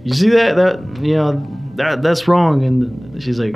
you see that that you know that that's wrong, and she's like,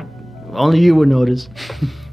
only you would notice.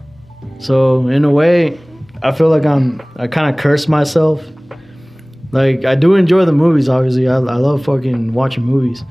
so in a way, I feel like I'm I kind of curse myself. Like I do enjoy the movies, obviously. I, I love fucking watching movies,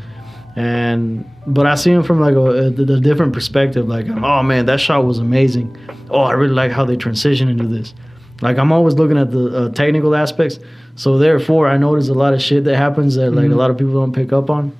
and but I see them from like a, a, a different perspective. Like, oh man, that shot was amazing. Oh, I really like how they transition into this. Like I'm always looking at the uh, technical aspects. So therefore, I notice a lot of shit that happens that like Mhm. a lot of people don't pick up on.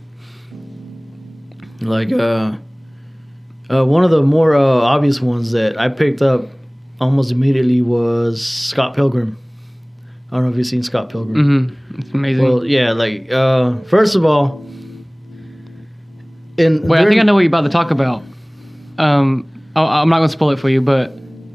Like uh, uh, one of the more uh, obvious ones that I picked up almost immediately was Scott Pilgrim. I don't know if you've seen Scott Pilgrim. hmm It's amazing. Well, yeah, like uh, first of all, in Wait, I think I know what you're about to talk about. Um, I, I'm not gonna spoil it for you, but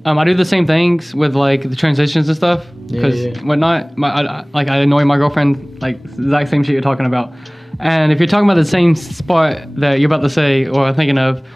um, I do the same things with like the transitions and stuff Yeah, because yeah. whatnot. My I, I- like I annoy my girlfriend like the exact same shit you're talking about. And if you're talking about the same spot that you're about to say or thinking of,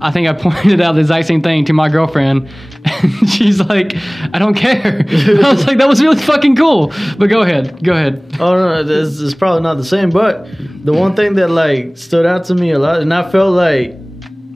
I think I pointed out the exact same thing to my girlfriend, and she's like, "I don't care." I was like, "That was really fucking cool." But go ahead, go ahead. Oh no, it's, it's probably not the same. But the one thing that like stood out to me a lot, and I felt like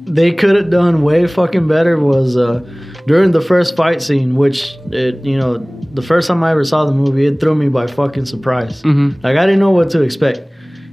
they could have done way fucking better was uh, during the first fight scene, which it you know the first time I ever saw the movie, it threw me by fucking surprise. Mhm. Like I didn't know what to expect.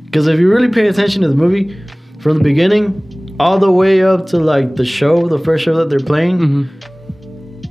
Because if you really pay attention to the movie from the beginning all the way up to like the show, the first show that they're playing, hmm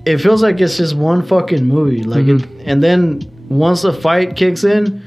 it feels like it's just one fucking movie. Like it, and then once the fight kicks in,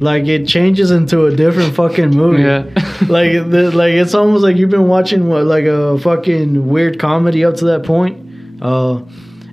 like it changes into a different fucking movie. Yeah. like the, like it's almost like you've been watching what, like a fucking weird comedy up to that point. Uh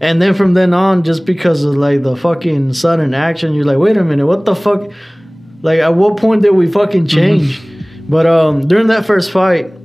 and then from then on, just because of like the fucking sudden action, you're like, wait a minute, what the fuck? Like, at what point did we fucking change? But um, during that first fight,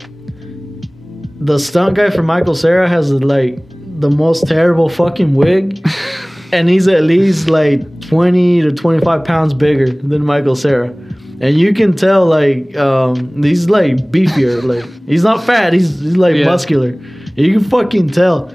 the stunt guy for Michael Cera has like the most terrible fucking wig, and he's at least like 20 to 25 pounds bigger than Michael Cera. And you can tell like um, he's like beefier. like he's not fat. He's he's like Yeah. muscular. You can fucking tell.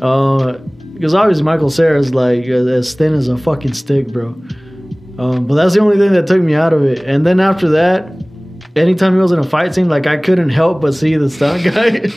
Uh, because obviously Michael Cera's like as thin as a fucking stick, bro. Um, but that's the only thing that took me out of it. And then after that, anytime he was in a fight scene, like I couldn't help but see the stunt guy.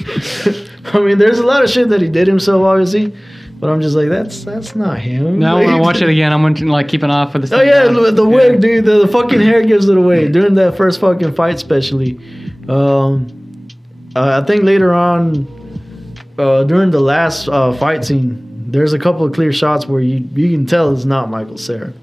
I mean, there's a lot of shit that he did himself, obviously, but I'm just like, that's that's not him. Now when I watch it again, I'm to like keep an eye for the. Oh yeah, the, the wig, dude. The, the fucking hair gives it away during that first fucking fight, especially. Um, uh, I think later on, uh, during the last uh, fight scene, there's a couple of clear shots where you you can tell it's not Michael Cera.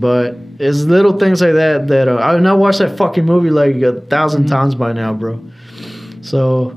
But it's little things like that that uh, I I watched that fucking movie like a 1000 times by now, bro. So.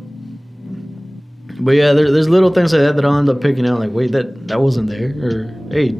But yeah, there, there's little things like that that I'll end up picking out. Like, wait, that that wasn't there, or hey,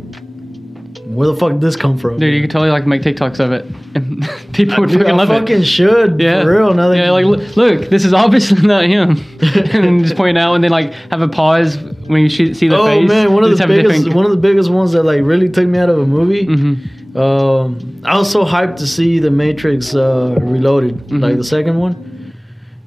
where the fuck did this come from? Dude, you could totally like make TikToks of it, and people would Dude, fucking I love fucking it. should. Yeah, For real. Now that yeah, like look, look, this is obviously not him, and just point it out, and then like have a pause when you see see the oh face. man, one of the biggest different- one of the biggest ones that like really took me out of a movie. Mhm. Um, I was so hyped to see the Matrix uh, Reloaded, like Mhm. the second one.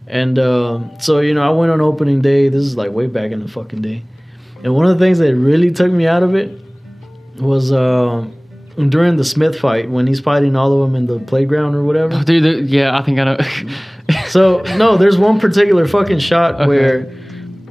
And um, so you know, I went on opening day. This is like way back in the fucking day. And one of the things that really took me out of it was um, during the Smith fight when he's fighting all of them in the playground or whatever. Oh, dude, the- yeah, I think I know. So no, there's one particular fucking shot Okay. where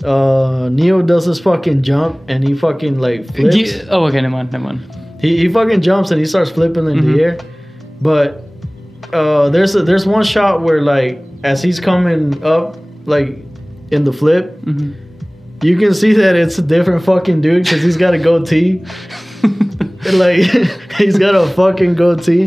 uh Neo does this fucking jump and he fucking like flips. Yeah, oh, okay, never mind, never mind. He, he fucking jumps and he starts flipping in Mhm. the air. But uh there's a, there's one shot where like as he's coming up like in the flip, hmm you can see that it's a different fucking dude because he's got a goatee. Like he's got a fucking goatee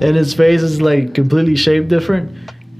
and his face is like completely shaped different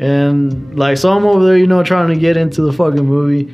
and like so i'm over there you know trying to get into the fucking movie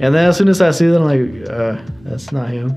and then as soon as i see that i'm like uh that's not him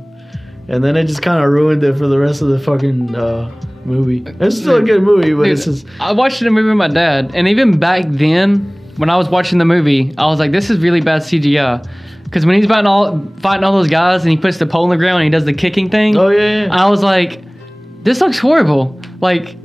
and then it just kind of ruined it for the rest of the fucking uh movie it's still a good movie but Dude, it's just I watched a movie with my dad, and even back then, when I was watching the movie, I was like, "This is really bad CGI." Because when he's fighting all fighting all those guys, and he puts the pole in the ground, and he does the kicking thing. oh yeah, yeah. I was like, "This looks horrible." Like,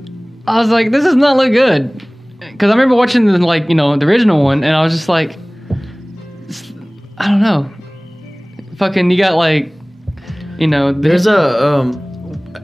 I was like, "This does not look good." Because I remember watching the like you know the original one, and I was just like, I don't know. Fucking, you got like, you know, There's a um,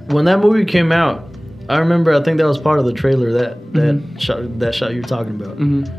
when that movie came out, I remember. I think that was part of the trailer that that Mhm. shot that shot you're talking about. Mhm.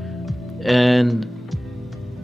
And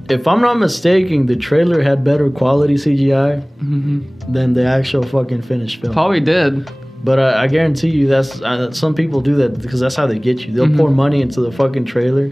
if I'm not mistaken, the trailer had better quality CGI Mhm. than the actual fucking finished film. probably did. But I, I guarantee you, that's uh, some people do that because that's how they get you. They'll Mhm. pour money into the fucking trailer.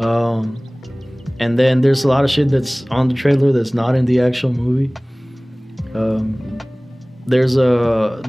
Um, and then there's a lot of shit that's on the trailer that's not in the actual movie. Um, there's a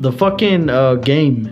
the fucking uh, game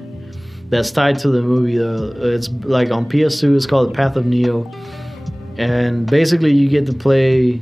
that's tied to the movie. Uh, it's like on PS2. It's called Path of Neo, and basically you get to play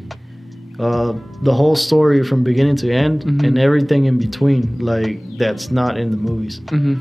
uh, the whole story from beginning to end Mhm. and everything in between. Like that's not in the movies. hmm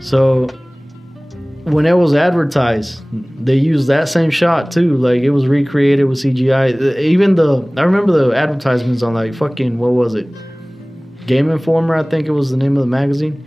So when it was advertised, they used that same shot too. Like it was recreated with CGI. Even the I remember the advertisements on like fucking what was it? Game Informer, I think it was the name of the magazine.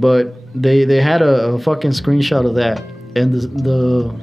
But they they had a, a fucking screenshot of that, and the the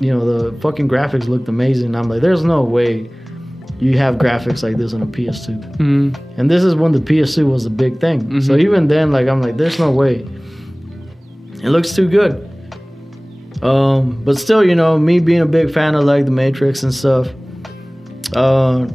you know, the fucking graphics looked amazing. I'm like, there's no way you have graphics like this on a PS2. Mm. And this is when the PS2 was a big thing. So Mhm. even then, like I'm like, there's no way. It looks too good. Um, but still, you know, me being a big fan of like the Matrix and stuff, uh,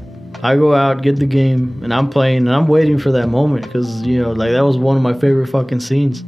I go out, get the game, and I'm playing, and I'm waiting for that moment because you know, like that was one of my favorite fucking scenes.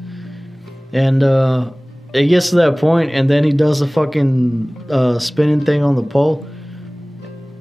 And uh, it gets to that point, and then he does the fucking uh, spinning thing on the pole.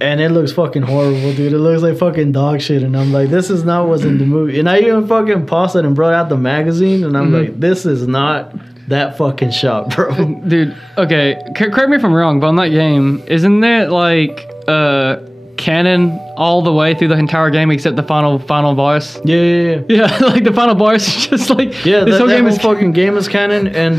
And it looks fucking horrible, dude. It looks like fucking dog shit. And I'm like, this is not what's in the movie. And I even fucking paused it and brought out the magazine. And I'm Mhm. like, this is not that fucking shot, bro. Dude, okay, c- correct me if I'm wrong, but on that game, isn't it like uh canon all the way through the entire game except the final final boss? yeah, yeah, yeah. Yeah, like the final boss is just like Yeah, this that, whole that game whole is fucking game is canon. And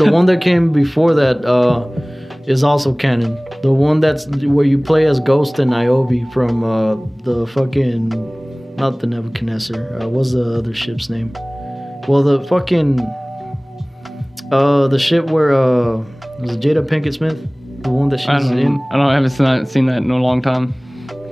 the one that came before that uh, is also canon. The one that's where you play as Ghost and Niobe from uh, the fucking. Not the Nebuchadnezzar. Uh, what's the other ship's name? Well, the fucking. Uh, the ship where uh was it Jada Pinkett Smith, the one that she's I don't, in. I don't I haven't seen that, seen that in a long time.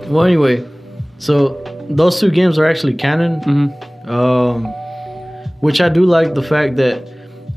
Well, anyway, so those two games are actually canon. hmm Um, which I do like the fact that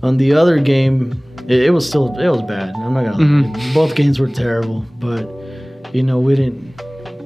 on the other game, it, it was still it was bad. I'm not gonna. Mhm. lie. Both games were terrible, but you know we didn't.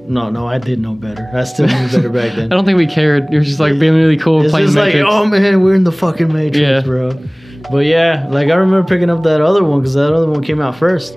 No, no, I did know better. I still knew better back then. I don't think we cared. You're just like being really cool It's playing just like, oh man, we're in the fucking Matrix, Yeah. bro. But yeah, like I remember picking up that other one because that other one came out first.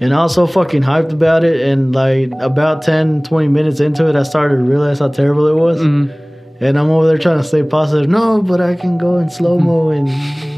And I was so fucking hyped about it. And like about 10, 20 minutes into it, I started to realize how terrible it was. Mhm. And I'm over there trying to stay positive. No, but I can go in slow mo and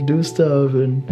do stuff. And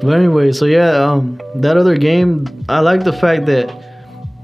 but anyway, so yeah, um, that other game, I like the fact that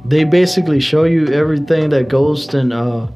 they basically show you everything that Ghost and uh,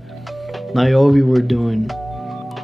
Niobe were doing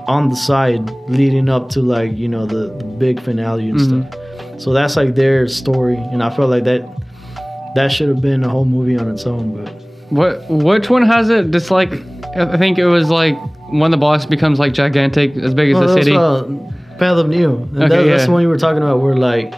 on the side, leading up to like you know the, the big finale and Mhm. stuff. So that's like their story, and I felt like that that should have been a whole movie on its own. But What which one has it? Just like I think it was like when the boss becomes like gigantic, as big as Oh, the city. uh, Path of Neo. And Okay, that, That's the one you were talking about, where like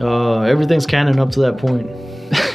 uh, everything's canon up to that point.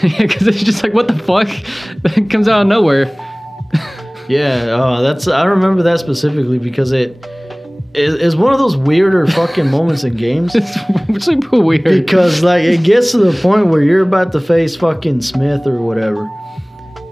Because it's just like what the fuck? it comes out of nowhere. Yeah, uh, that's I remember that specifically because it is it's one of those weirder fucking moments in games. It's super weird. because like it gets to the point where you're about to face fucking Smith or whatever.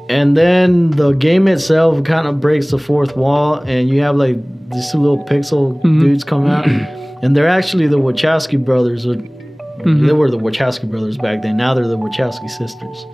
And then the game itself kind of breaks the fourth wall and you have like these two little pixel Mhm. dudes come out and they're actually the Wachowski brothers. Or, Mhm. They were the Wachowski brothers back then. Now they're the Wachowski sisters.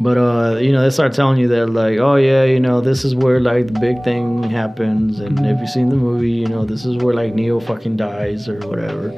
But uh, you know, they start telling you that like, oh yeah, you know, this is where like the big thing happens, and Mhm. if you've seen the movie, you know, this is where like Neo fucking dies or whatever.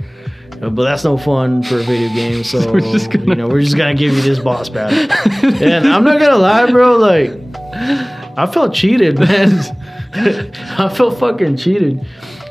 Uh, but that's no fun for a video game, so We're just gonna- you know, we're just gonna give you this boss battle. and I'm not gonna lie, bro, like I felt cheated, man. I felt fucking cheated.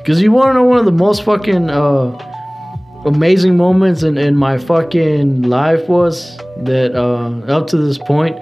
Cause you wanna know one of the most fucking uh amazing moments in, in my fucking life was that uh, up to this point,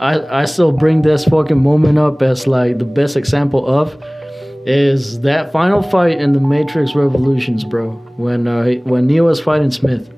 I, I still bring this fucking moment up as like the best example of is that final fight in the Matrix Revolutions, bro. When uh, when Neo is fighting Smith.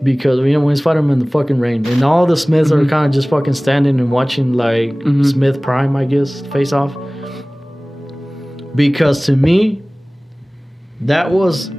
Because you know when he's fighting him in the fucking rain, and all the Smiths are Mhm. kind of just fucking standing and watching like Mhm. Smith Prime, I guess, face off. Because to me, that was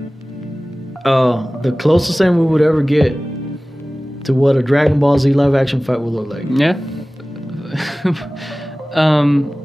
uh, the closest thing we would ever get to what a Dragon Ball Z live action fight would look like. Yeah. um,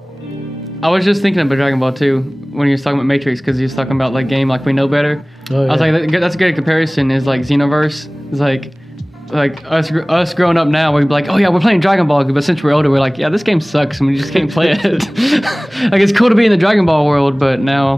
I was just thinking about Dragon Ball 2 when he was talking about Matrix because he was talking about like game like we know better. Oh, yeah. I was like, that's a good comparison. Is like Xenoverse. It's like like us us growing up now, we'd be like, oh yeah, we're playing Dragon Ball, but since we're older, we're like, yeah, this game sucks, and we just can't play it. like it's cool to be in the Dragon Ball world, but now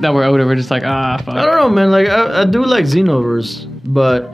that we're older, we're just like, ah, fuck. I don't know, man. Like I, I do like Xenoverse, but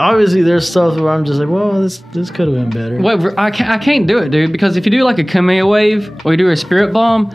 obviously there's stuff where I'm just like, well, this this could have been better. Wait, I can't, I can't do it, dude, because if you do like a Kamehameha wave or you do a Spirit Bomb,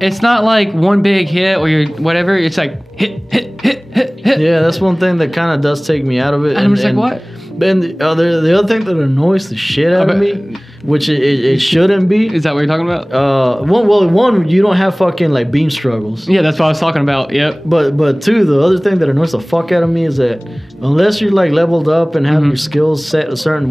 it's not like one big hit or you whatever. It's like hit, hit, hit, hit, hit. Yeah, that's one thing that kind of does take me out of it. And I'm just like, what? Then the other the other thing that annoys the shit out of me which it, it, shouldn't be. Is that what you're talking about? Uh, one, well, one, you don't have fucking like beam struggles. Yeah, that's what I was talking about. Yep. But but two, the other thing that annoys the fuck out of me is that unless you're like leveled up and have Mhm. your skills set a certain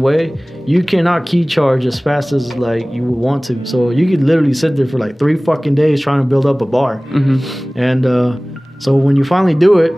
way, you cannot ki charge as fast as like you would want to. So you could literally sit there for like three fucking days trying to build up a bar. hmm And uh, so when you finally do it,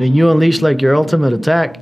and you unleash like your ultimate attack,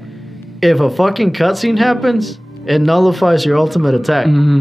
if a fucking cutscene happens, it nullifies your ultimate attack, hmm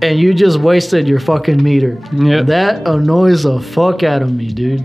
and you just wasted your fucking meter. Yep. That annoys the fuck out of me, dude.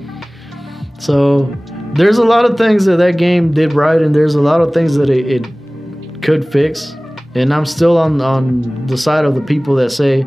So there's a lot of things that that game did right, and there's a lot of things that it, it could fix. And I'm still on on the side of the people that say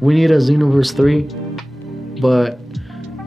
we need a Xenoverse three. But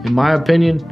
in my opinion,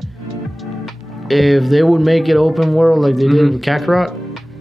if they would make it open world like they did Mhm. with Kakarot,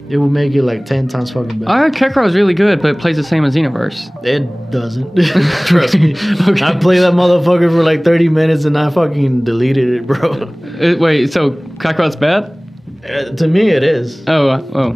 it will make it like ten times fucking better. I heard Kakarot was really good, but it plays the same as Xenoverse. It doesn't. Trust me. Okay. I played that motherfucker for like 30 minutes and I fucking deleted it, bro. Uh, wait, so Kakarot's bad? Uh, to me, it is. Oh, uh, oh.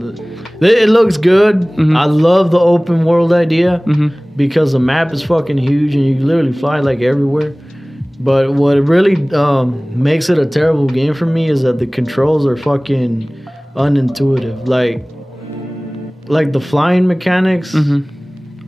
It, it looks good. Mhm. I love the open world idea hmm because the map is fucking huge and you literally fly like everywhere. But what really um, makes it a terrible game for me is that the controls are fucking unintuitive. Like, like the flying mechanics. hmm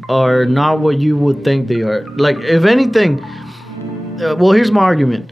are not what you would think they are. Like, if anything, uh, well, here's my argument.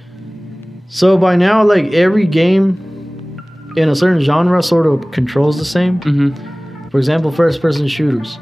So by now, like every game in a certain genre sort of controls the same. hmm For example, first-person shooters.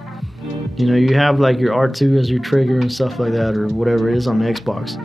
You know, you have like your R2 as your trigger and stuff like that, or whatever it is on the Xbox.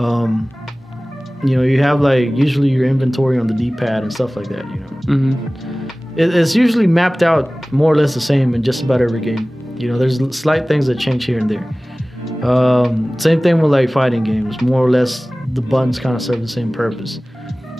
Um, you know, you have like usually your inventory on the D-pad and stuff like that. You know, hmm it, it's usually mapped out more or less the same in just about every game. You know, there's slight things that change here and there. Um, same thing with like fighting games. More or less, the buttons kind of serve the same purpose.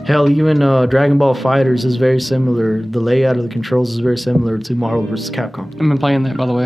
Hell, even uh, Dragon Ball FighterZ is very similar. The layout of the controls is very similar to Marvel vs. Capcom. I've been playing that, by the way.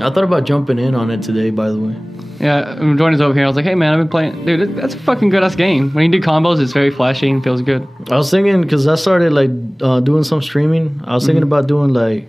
I thought about jumping in on it today, by the way. Yeah, when Jordan's over here. I was like, hey, man, I've been playing. Dude, that's a fucking good ass game. When you do combos, it's very flashy and feels good. I was thinking because I started like uh, doing some streaming. I was thinking Mhm. about doing like,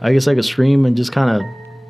I guess like a stream and just kind of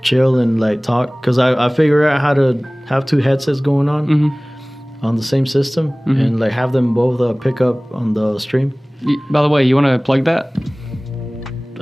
chill and like talk because I I figured out how to have two headsets going on hmm on the same system Mhm. and like have them both uh, pick up on the stream. By the way, you want to plug that?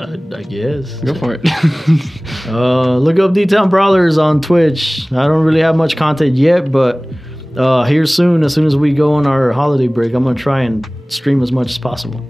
I, I guess. Go for it. Uh, look up D Town Brawlers on Twitch. I don't really have much content yet, but uh, here soon, as soon as we go on our holiday break, I'm gonna try and stream as much as possible.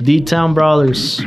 D Town Brawlers.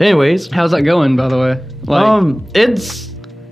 Anyways, How's that going, by the way? Like, um, it's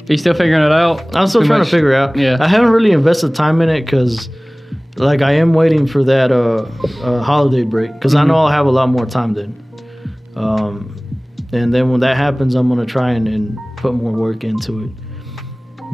are you still figuring it out? I'm still Pretty trying much? to figure out. Yeah. I haven't really invested time in it because, like, I am waiting for that uh, uh holiday break because I Mhm. know I'll have a lot more time then. Um, and then when that happens, I'm gonna try and, and put more work into it.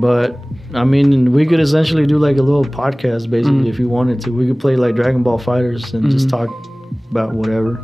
But I mean, we could essentially do like a little podcast, basically, Mhm. if you wanted to. We could play like Dragon Ball FighterZ and just Mhm. talk about whatever.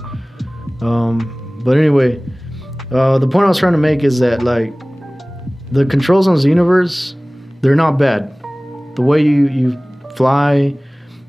Um, but anyway, uh, the point I was trying to make is that like the controls on Xenoverse, they're not bad. The way you, you fly,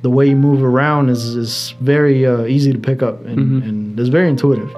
the way you move around is, is very uh, easy to pick up and, Mhm. and it's very intuitive.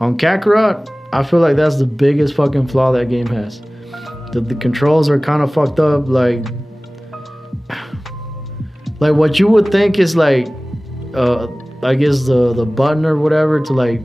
On Kakarot, I feel like that's the biggest fucking flaw that game has. The, the controls are kind of fucked up. Like, like what you would think is like, uh, I guess the the button or whatever to like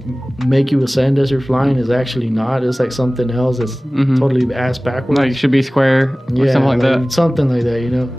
make you ascend as you're flying is actually not. It's like something else that's Mhm. totally ass backwards. Like, it should be square or something like, that. Something like that, you know.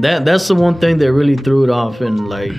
That that's the one thing that really threw it off and like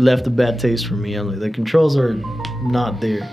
left a bad taste for me. I'm like the controls are not there.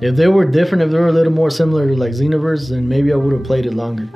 If they were different, if they were a little more similar to like Xenoverse, then maybe I would have played it longer.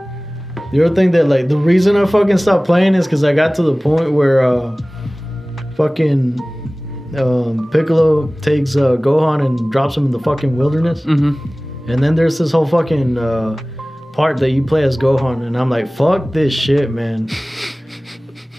The other thing that like the reason I fucking stopped playing is because I got to the point where uh fucking um, Piccolo takes uh, Gohan and drops him in the fucking wilderness. hmm And then there's this whole fucking uh, part that you play as Gohan, and I'm like, fuck this shit, man.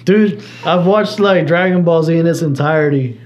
Dude, I've watched like Dragon Ball Z in its entirety,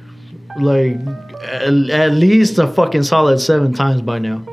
like at, at least a fucking solid seven times by now.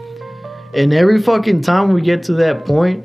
And every fucking time we get to that point,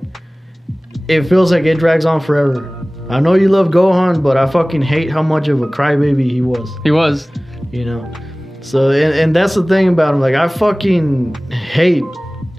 it feels like it drags on forever. I know you love Gohan, but I fucking hate how much of a crybaby he was He was. you know. So and, and that's the thing about him. Like I fucking hate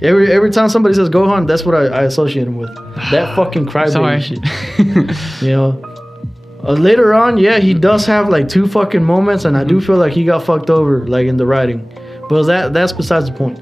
Every every time somebody says Gohan, that's what I, I associate him with. That fucking crybaby shit. You know. Uh, later on, yeah, he does have like two fucking moments, and I do feel like he got fucked over, like in the writing. But that that's besides the point.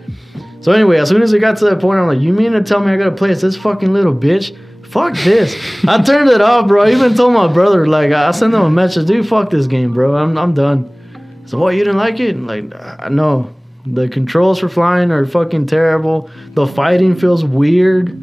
So anyway, as soon as it got to that point, I'm like, you mean to tell me I gotta play as this fucking little bitch? Fuck this. I turned it off, bro. I even told my brother, like, I sent him a message, dude, fuck this game, bro. I'm I'm done. So what, you didn't like it? Like, I know. The controls for flying are fucking terrible. The fighting feels weird.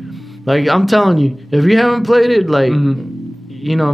Like I'm telling you, if you haven't played it, like you know,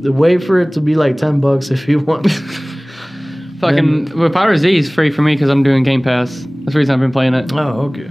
wait for it to be like ten bucks if you want. Fucking with Power Z is free for me because I'm doing Game Pass. That's the reason I've been playing it. oh, okay.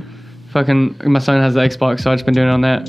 Fucking my son has the Xbox, so I've just been doing it on that.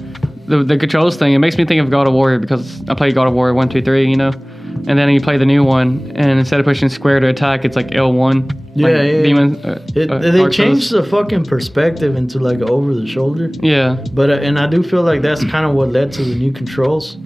The the controls thing it makes me think of God of War because I play God of War one two three, you know, and then you play the new one, and instead of pushing square to attack, it's like L one. Yeah, like yeah, yeah. Demon, uh, It, uh, they changed the fucking perspective into like over the shoulder, Yeah, but uh, and I do feel like that's kind of what led to the new controls.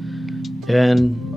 And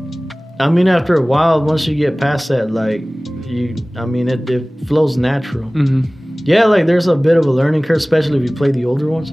I mean, after a while, once you get past that, like you, I mean, it, it flows natural. hmm Yeah, like there's a bit of a learning curve, especially if you play the older ones,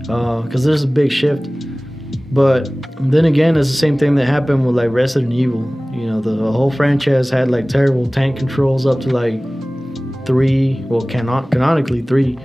because there's a big shift. But then again, it's the same thing that happened with like Resident Evil. You know, the, the whole franchise had like terrible tank controls up to like three, well, canon- canonically three,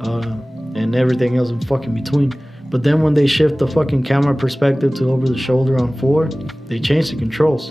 uh, and everything else in fucking between. But then when they shift the fucking camera perspective to over the shoulder on four, they changed the controls,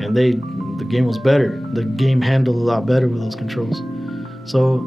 and they the game was better. The game handled a lot better with those controls. So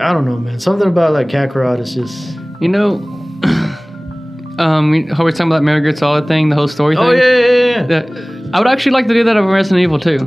I don't know, man. Something about like Kakarot is just. you know, um, we, how we're talking about that Metal Gear Solid thing, the whole story thing. Oh yeah, yeah, yeah. that I would actually like to do that over Resident Evil too,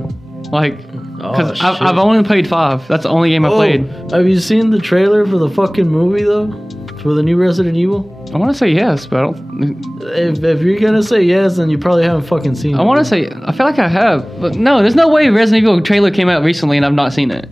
like because Oh, I've. I've only played five. That's the only game I Oh, played. have you seen the trailer for the fucking movie though? For the new Resident Evil? I want to say yes, but I don't. If, if you're gonna say yes, then you probably haven't fucking seen it. I want to say I feel like I have, but no, there's no way Resident Evil trailer came out recently and I've not seen it.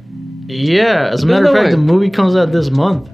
Yeah, as a matter of no fact, way. the movie comes out this month.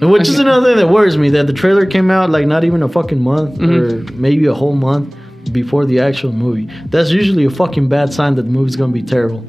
Which is another thing that worries me that the trailer came out like not even a fucking month Mhm. or maybe a whole month before the actual movie. That's usually a fucking bad sign that the movie's gonna be terrible.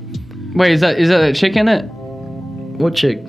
Wait, is that is that a chick in it? What chick?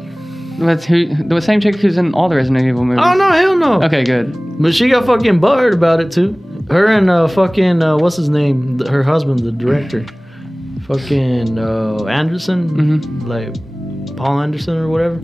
That's who the same chick who's in all the Resident Evil movies. Oh no, hell no. Okay, good. But she got fucking butthurt about it too. Her and uh, fucking uh, what's his name? Her husband, the director, fucking uh, Anderson, Mhm. like Paul Anderson or whatever.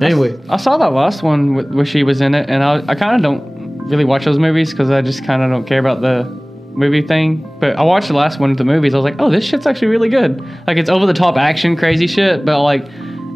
Anyway, I saw that last one wh- where she was in it, and I I kind of don't really watch those movies because I just kind of don't care about the movie thing. But I watched the last one of the movies. I was like, oh, this shit's actually really good. Like it's over the top action, crazy shit, but like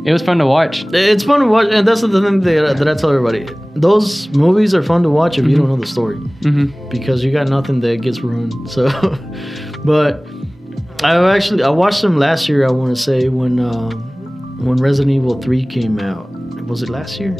it was fun to watch. it's fun to watch, and that's the thing that, that I tell everybody. Those movies are fun to watch if you don't know the story, hmm because you got nothing that gets ruined. So, but I actually I watched them last year. I want to say when um, when Resident Evil Three came out. Was it last year?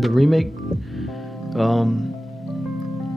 The remake. Um,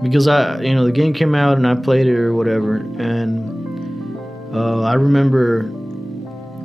because I you know the game came out and I played it or whatever, and uh, I remember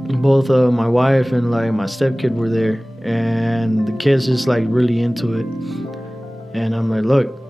both uh, my wife and like my stepkid were there, and the kids just like really into it, and I'm like, look,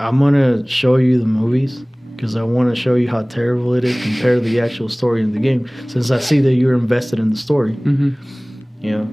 I'm gonna show you the movies because I want to show you how terrible it is compared to the actual story in the game. Since I see that you're invested in the story, hmm you know.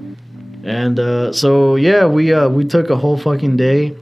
And uh, so yeah, we uh, we took a whole fucking day,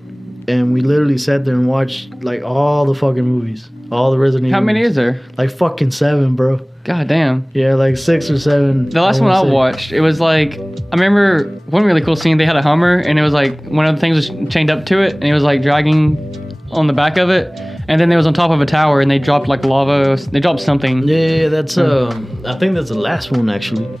and we literally sat there and watched like all the fucking movies, all the Resident Evil. How many movies. is there? Like fucking seven, bro. God damn. Yeah, like six or seven. The last one I say. watched, it was like I remember one really cool scene. They had a Hummer, and it was like one of the things was chained up to it, and it was like dragging on the back of it. And then they was on top of a tower, and they dropped like lava. They dropped something. Yeah, that's uh, I think that's the last one actually.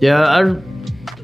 Yeah, I.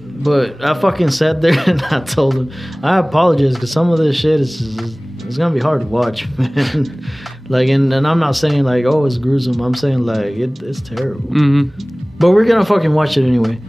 But I fucking sat there and I told him I apologize because some of this shit is, is it's gonna be hard to watch, man. like, and, and I'm not saying like oh it's gruesome. I'm saying like it, it's terrible. hmm But we're gonna fucking watch it anyway.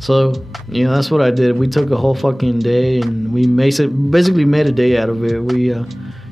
So you know that's what I did. We took a whole fucking day and we made it basically made a day out of it. We uh,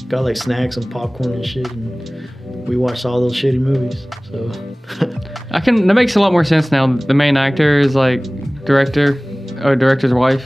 got like snacks and popcorn and shit, and we watched all those shitty movies. So I can. That makes a lot more sense now. The main actor is like director or director's wife.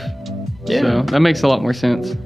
yeah, So that makes a lot more sense.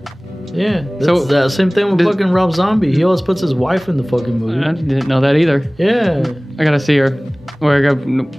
Yeah. That's So- the same thing with Does- fucking Rob Zombie. He always puts his wife in the fucking movie. I didn't know that either. Yeah. I gotta see her, or I gotta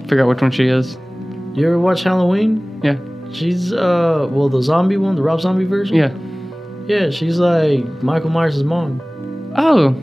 figure out which one she is. You ever watch Halloween? Yeah. She's uh, well, the zombie one, the Rob Zombie version. Yeah. Yeah, she's like Michael Myers' mom. Oh.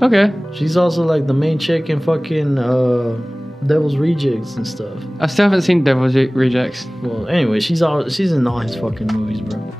Okay. She's also like the main chick in fucking uh, Devil's Rejects and stuff. I still haven't seen Devil's Re- Rejects. Well, anyway, she's all she's in all his fucking movies, bro.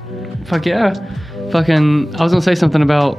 Fuck yeah. Fucking. I was gonna say something about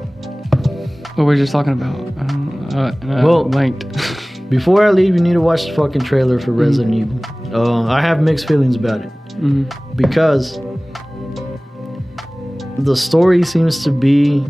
what we were just talking about. I don't. Uh, uh, Well- blanked. Before I leave, you need to watch the fucking trailer for Resident Evil. Uh, I have mixed feelings about it Mhm. because the story seems to be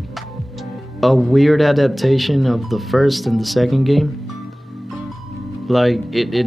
a weird adaptation of the first and the second game. Like it, it,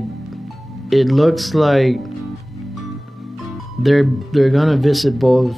it looks like they're they're gonna visit both.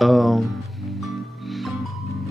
Um,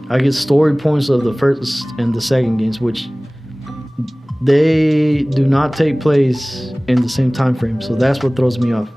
I guess story points of the first and the second games, which they do not take place in the same time frame. So that's what throws me off.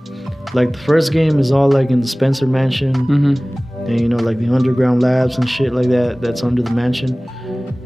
Like the first game is all like in the Spencer Mansion, Mhm. and you know like the underground labs and shit like that. That's under the mansion,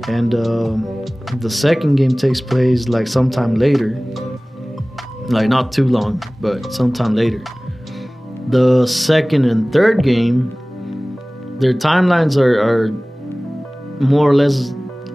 and um, the second game takes place like sometime later, like not too long, but sometime later. The second and third game, their timelines are, are more or less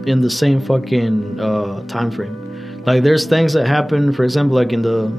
in the same fucking uh, time frame. Like there's things that happen, for example, like in the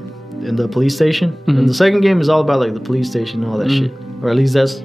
in the police station. And Mhm. the second game is all about like the police station and all that Mhm. shit, or at least that's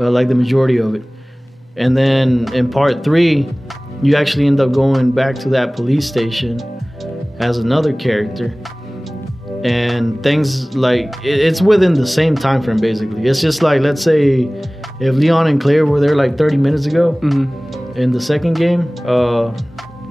uh, like the majority of it. And then in part three, you actually end up going back to that police station as another character. And things like it's within the same time frame basically. It's just like let's say if Leon and Claire were there like 30 minutes ago, Mhm. in the second game, uh,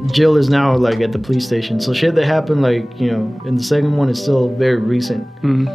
Jill is now like at the police station. So shit that happened like you know in the second one is still very recent. Mhm.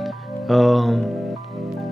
Um,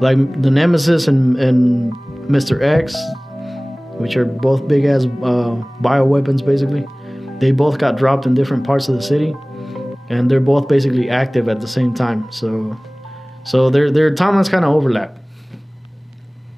like the Nemesis and and Mr. X, which are both big ass uh, bio weapons basically. They both got dropped in different parts of the city, and they're both basically active at the same time. So, so their their timelines kind of overlap.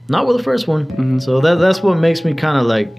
Not with the first one. Mhm. So that that's what makes me kind of like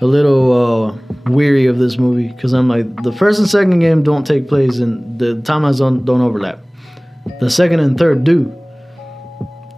a little uh, weary of this movie because I'm like the first and second game don't take place and the timelines don't don't overlap. The second and third do.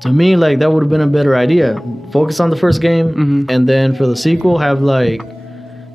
To me, like that would have been a better idea. Focus on the first game, Mhm. and then for the sequel, have like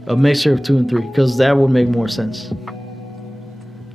a mixture of two and three because that would make more sense.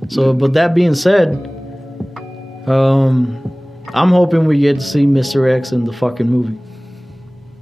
So, but that being said, um, I'm hoping we get to see Mr. X in the fucking movie.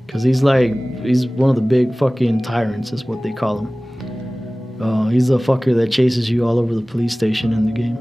Cause he's like he's one of the big fucking tyrants, is what they call him. Uh, he's the fucker that chases you all over the police station in the game.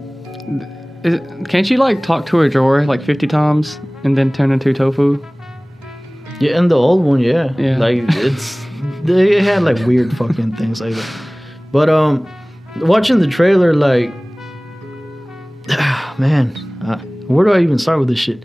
Is, can't you like talk to a drawer like 50 times and then turn into tofu? Yeah, in the old one, yeah, Yeah. like it's they had like weird fucking things like that. But um, watching the trailer, like, man, uh, where do I even start with this shit?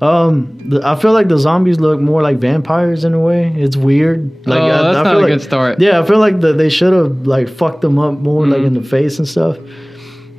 Um, the, I feel like the zombies look more like vampires in a way. It's weird. Like, Oh, I, that's I not a like, good start. Yeah, I feel like the, they should have like fucked them up more, like Mhm. in the face and stuff.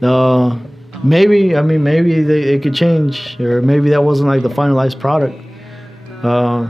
Uh, maybe I mean maybe they it could change, or maybe that wasn't like the finalized product. Uh,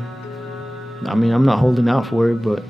I mean, I'm not holding out for it, but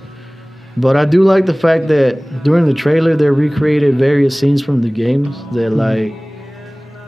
but I do like the fact that during the trailer they recreated various scenes from the games that like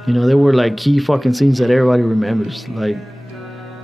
you know they were like key fucking scenes that everybody remembers. Like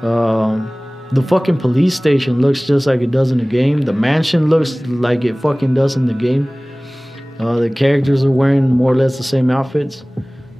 um, the fucking police station looks just like it does in the game. The mansion looks like it fucking does in the game. Uh, the characters are wearing more or less the same outfits.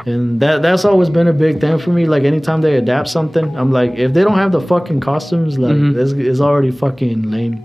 And that that's always been a big thing for me. Like anytime they adapt something, I'm like, if they don't have the fucking costumes, like Mhm. it's, it's already fucking lame.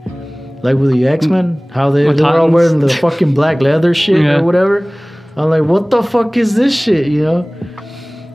Like with the X Men, how they they're all wearing the fucking black leather shit Yeah. or whatever. I'm like, what the fuck is this shit? You know?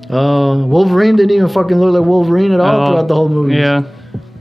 Uh, Wolverine didn't even fucking look like Wolverine at all Oh, throughout the whole movie. Yeah.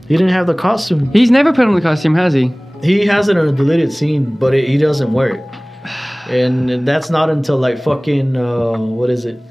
he didn't have the costume. He's never put on the costume, has he? He has it in a deleted scene, but it, he doesn't wear it. And that's not until like fucking uh, what is it?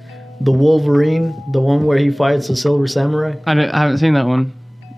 The Wolverine, the one where he fights the Silver Samurai. I, don't, I haven't seen that one.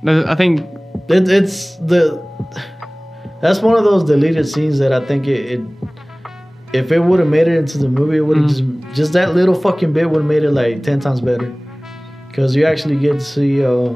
I think. It, it's the that's one of those deleted scenes that I think it, it if it would have made it into the movie, it would have just just that little fucking bit would have made it like ten times better. Because you actually get to see uh,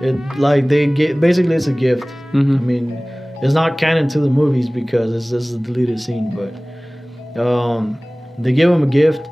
it like they get basically it's a gift. I mhm. mean, it's not canon to the movies because it's this is a deleted scene, but um, they give him a gift,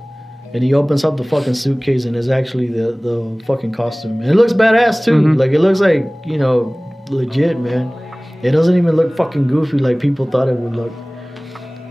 and he opens up the fucking suitcase and it's actually the the fucking costume. And it looks badass too. Mhm. Like it looks like you know legit, man. It doesn't even look fucking goofy like people thought it would look.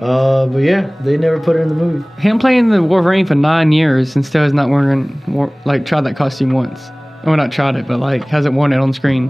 Uh, but yeah, they never put it in the movie. Him playing the Wolverine for nine years and still has not wearing like tried that costume once. Well, not tried it, but like hasn't worn it on screen.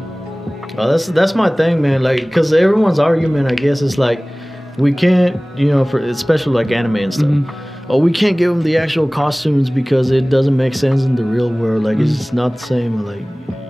Uh, that's that's my thing, man. Like, because everyone's argument, I guess, is like, we can't, you know, for especially like anime and stuff. Oh, we can't give them the actual costumes because it doesn't make sense in the real world. Like, it's not the same. Like,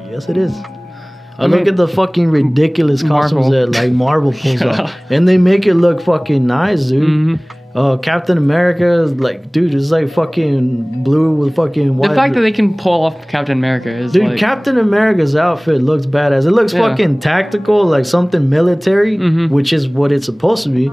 yes, it is. I, I look at the fucking ridiculous costumes Marvel. that like Marvel pulls Shut off, and they make it look fucking nice, dude. Mhm. Uh, Captain America, like, dude, it's like fucking blue with fucking white. The fact that they can pull off Captain America is Dude, like, Captain America's outfit looks badass. It looks Yeah. fucking tactical, like something military, Mhm. which is what it's supposed to be.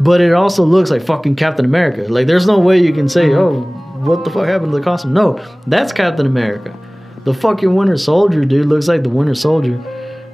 But it also looks like fucking Captain America. Like, there's no way you can say, Mhm. oh, what the fuck happened to the costume? No, that's Captain America. The fucking Winter Soldier, dude, looks like the Winter Soldier.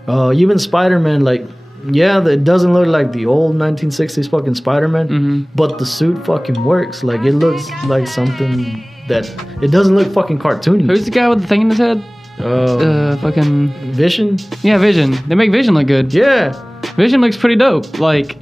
Uh, even Spider Man, like, yeah, it doesn't look like the old 1960s fucking Spider Man, Mhm. but the suit fucking works. Like, it looks like something that it doesn't look fucking cartoony. Who's the guy with the thing in his head? Uh, Uh, fucking Vision? yeah, Vision. They make Vision look good. Yeah. Vision looks pretty dope. Like,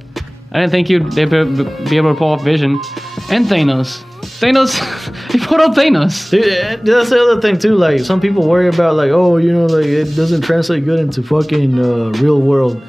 I didn't think you'd be be able to pull off Vision, and Thanos. Thanos, he pulled off Thanos. Dude, eh, that's the other thing too. Like some people worry about like, oh, you know, like it doesn't translate good into fucking uh, real world.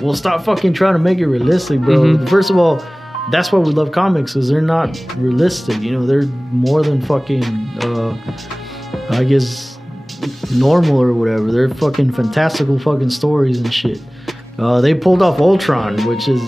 Well, stop fucking trying to make it realistic, bro. Mhm. First of all, that's why we love comics, is they're not realistic. You know, they're more than fucking, uh, I guess, normal or whatever. They're fucking fantastical fucking stories and shit. Uh, they pulled off Ultron, which is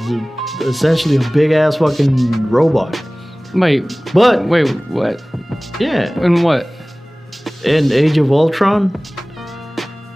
essentially a big ass fucking robot. Wait, But wait, what? yeah, And what? in Age of Ultron,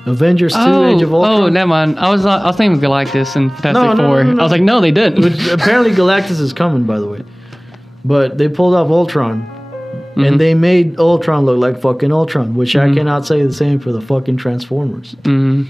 Avengers Two, Oh, Age of Ultron. oh, never mind. I was uh, I was thinking Galactus and Fantastic No, no, Four. no, no, I was like, no, they didn't. Which apparently Galactus is coming, by the way. But they pulled off Ultron, Mhm. and they made Ultron look like fucking Ultron, which I Mhm. cannot say the same for the fucking Transformers. Mhm.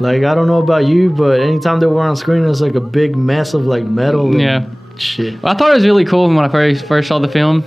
Like I don't know about you, but anytime they were on screen, it's like a big mess of like metal. And Yeah. Shit. I thought it was really cool when I first first saw the film,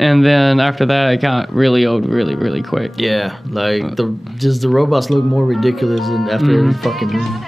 and then after that, it got really old, really, really quick. Yeah, like the just the robots look more ridiculous than after every Mhm. fucking movie.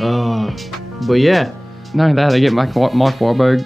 Uh, but yeah, Not only that, they get Mark, Wa- Mark Wahlberg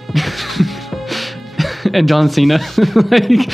and John Cena. like,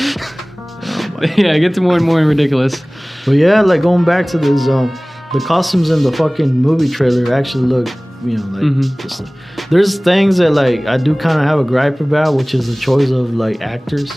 yeah, it gets more and more ridiculous. But yeah, like going back to this, um, the costumes in the fucking movie trailer actually look, you know, like Mhm. just, there's things that like I do kind of have a gripe about, which is the choice of like actors.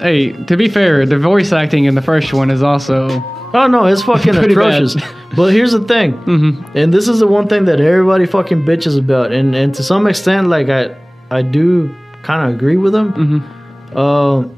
Hey, to be fair, the voice acting in the first one is also. Oh no, it's fucking atrocious. But here's the thing, hmm and this is the one thing that everybody fucking bitches about, and and to some extent, like I I do kind of agree with them. hmm Um,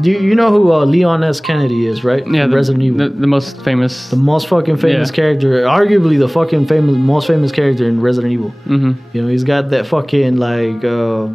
do you, you know who uh, Leon S. Kennedy is, right? Yeah, the, Resident Evil. The, the most famous. the most fucking famous Yeah. character, arguably the fucking famous, most famous character in Resident Evil. hmm You know, he's got that fucking like, uh,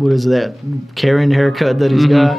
what is that, Karen haircut that he's Mhm. got,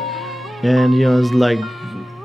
and you know, it's like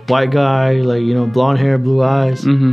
white guy, like you know, blonde hair, blue eyes, hmm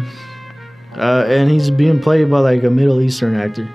uh, and he's being played by like a Middle Eastern actor,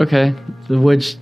Okay. Which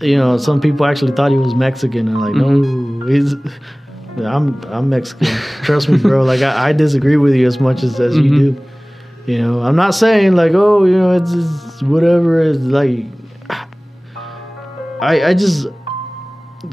you know, some people actually thought he was Mexican, and like, no, he's. I'm I'm Mexican. Trust me, bro. Like I, I disagree with you as much as, as Mhm. you do. You know, I'm not saying like, oh, you know, it's, it's whatever. It's like, I I just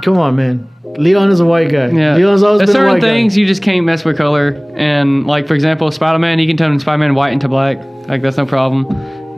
come on, man. Leon is a white guy. Yeah. Leon's always There's been certain things guy. you just can't mess with color. And like for example, Spider Man, you can turn Spider Man white into black. Like that's no problem.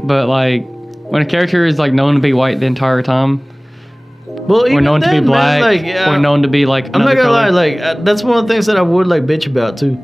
But like when a character is like known to be white the entire time, Well, or even known to then, be man, black, like, yeah, or known to be like I'm not gonna lie. Like uh, that's one of the things that I would like bitch about too.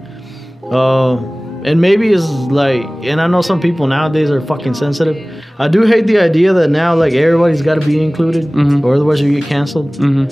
Uh, and maybe it's like, and I know some people nowadays are fucking sensitive. I do hate the idea that now like everybody's got to be included, Mhm. or otherwise you get canceled. hmm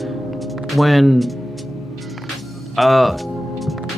when uh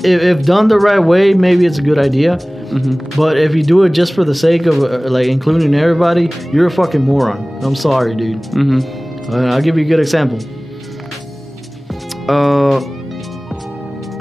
if, if done the right way maybe it's a good idea hmm but if you do it just for the sake of uh, like including everybody you're a fucking moron i'm sorry dude hmm uh, i'll give you a good example uh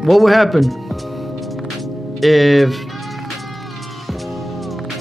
what would happen if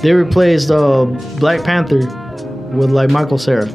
they replaced uh black panther with like michael Cera?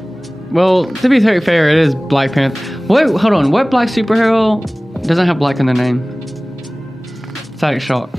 Well, to be fair, fair, it is Black Panther. Wait, hold on. What black superhero doesn't have black in their name? Static Shock.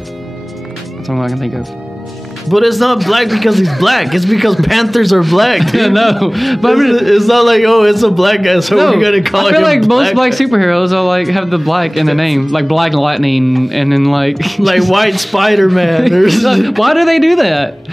That's all I can think of. But it's not black because he's black. It's because Panthers are black. Dude. no, but I mean, It's, not like oh, it's a black guy, so no, we're gonna call I feel like most black guy. superheroes are like have the black in the name, like Black Lightning, and then like like White Spider Man. Like, why do they do that?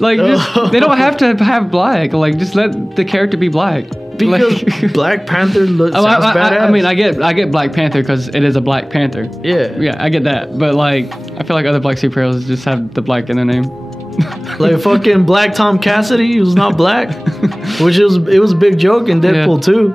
Like, just, they don't have to have black. Like, just let the character be black. Because Like- Black Panther looks Oh, sounds I- I- badass. I mean, I get I get Black Panther because it is a Black Panther. yeah, Yeah, I get that. But like, I feel like other black superheroes just have the black in their name. like fucking Black Tom Cassidy, he was not black, which was it was a big joke in Deadpool too.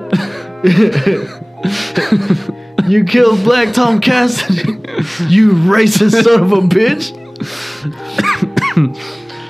you killed Black Tom Cassidy, you racist son of a bitch.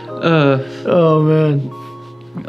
Uh, Oh man.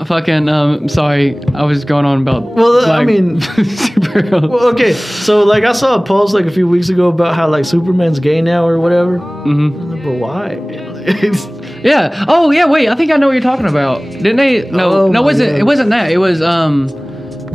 Fucking. Um, sorry, I was going on about. Well, I mean- superheroes. Well, okay, so like I saw a post like a few weeks ago about how like Superman's gay now or whatever. hmm But why? Yeah. Oh yeah. Wait. I think I know what you're talking about. Didn't they? No. Oh no. my Was it? God. It wasn't that. It was um.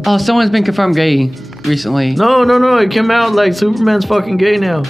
Oh, someone's been confirmed gay recently. no, no, no. It came out like Superman's fucking gay now.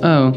Oh,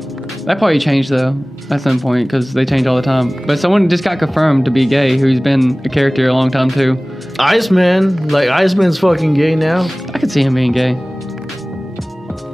that probably changed though at some point because they change all the time. But someone just got confirmed to be gay who's been a character a long time too. Iceman, like Iceman's fucking gay now. I could see him being gay.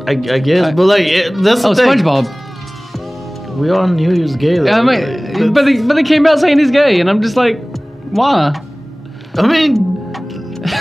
I, I guess, I- but like it, that's oh, the Oh, thing. SpongeBob. We all knew he was gay. Though. Yeah, I mean, but they, but they came out saying he's gay, and I'm just like, why? I mean,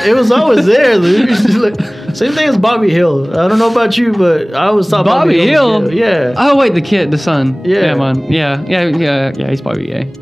it was always there. Luke. It's just like- same thing as Bobby Hill. I don't know about you, but I always thought Bobby, Bobby Hill. Hill? Yeah. Oh wait, the kid, the son. Yeah. yeah, man. Yeah, yeah, yeah, yeah. He's probably gay.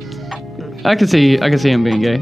I can see, I can see him being gay.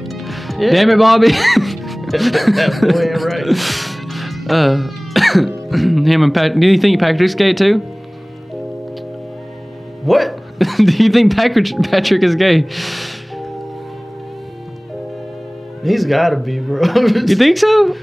yeah. Damn it, Bobby. that boy right. uh, him and Pat. Do you think Patrick's gay too? What? do you think Patrick Patrick is gay? He's got to be, bro. You think so?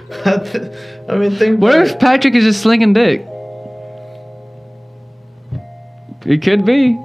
I mean, think. What if. Patrick is just slinging dick? He could be.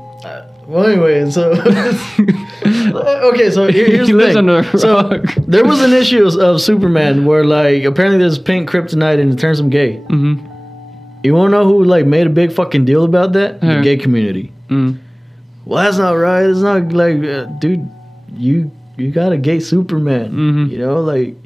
Well, anyway, so okay, so here- here's he the lives thing. under a So rock. there was an issue of, Superman where like apparently there's pink kryptonite and it turns him gay. hmm You want to know who like made a big fucking deal about that? The gay community. Mm. Well, that's not right. It's not like, uh, dude, you you got a gay Superman. Mhm. You know, like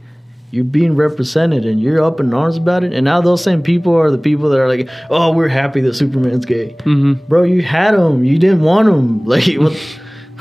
you're being represented and you're up in arms about it. And now those same people are the people that are like, oh, we're happy that Superman's gay. hmm Bro, you had him. You didn't want him. Like what?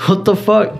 what the fuck?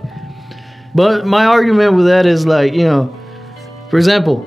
But my argument with that is like, you know, for example,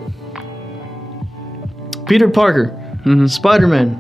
Peter Parker, hmm Spider Man.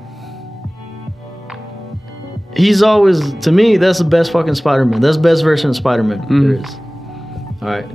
He's always to me that's the best fucking Spider Man. That's the best version of Spider Man there Mhm. is. All right.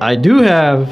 I do have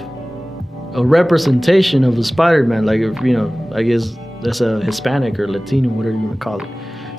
a representation of a Spider Man, like if, you know, I guess that's a Hispanic or Latino, whatever you want to call it.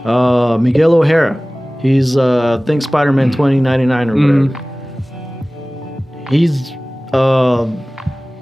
Uh, Miguel O'Hara. He's uh, I think Spider Man twenty ninety nine or Mm. whatever. He's uh,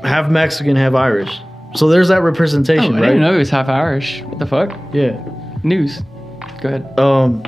half Mexican, half Irish. So there's that Oh, I representation, right? didn't know he was half Irish. What the fuck? Yeah. News. Go ahead. Um,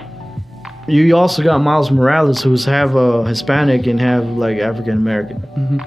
you also got Miles Morales, who's half uh, Hispanic and half like African American. Mhm.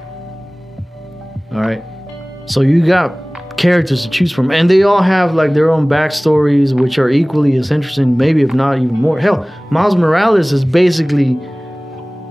All right. So you got characters to choose from, and they all have like their own backstories, which are equally as interesting, maybe if not even more. Hell, Miles Morales is basically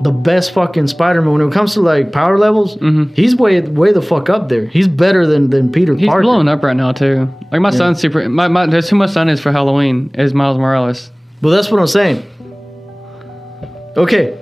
the best fucking Spider-Man when it comes to like power levels. Mhm. He's way way the fuck up there. He's better than than Peter He's Parker. blowing up right now too. Like my Yeah. son's super. My, my that's who my son is for Halloween is Miles Morales. Well, that's what I'm saying. Okay.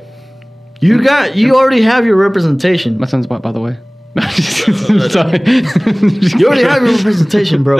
You got you already have your representation. My son's white, by the way. Sorry. You already have your representation, bro.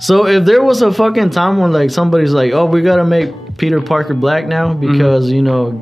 So if there was a fucking time when like somebody's like, "Oh, we gotta make Peter Parker black now because you know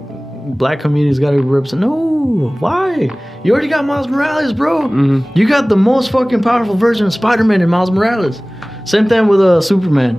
black community's gotta represent." No, why? You already got Miles Morales, bro. Mhm. You got the most fucking powerful version of Spider-Man in Miles Morales. Same thing with uh, Superman.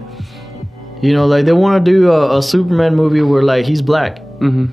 You know, like they want to do a, a Superman movie where like he's black. Hmm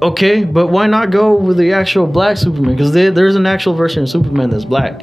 Okay, but why not go with the actual black Superman? Because there's an actual version of Superman that's black.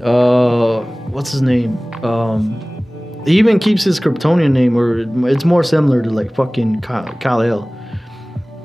Uh, what's his name? Um, he even keeps his Kryptonian name, or it's more similar to like fucking Kal El.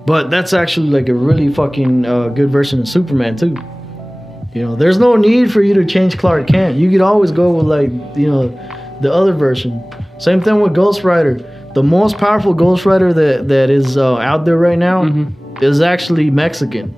But that's actually like a really fucking uh, good version of Superman too. You know, there's no need for you to change Clark Kent. You could always go with like you know the other version. Same thing with Ghost Rider. The most powerful Ghost Rider that that is uh, out there right now is actually Mexican.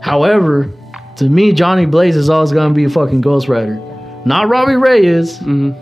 However, to me, Johnny Blaze is always gonna be a fucking Ghost Rider, not Robbie Reyes. hmm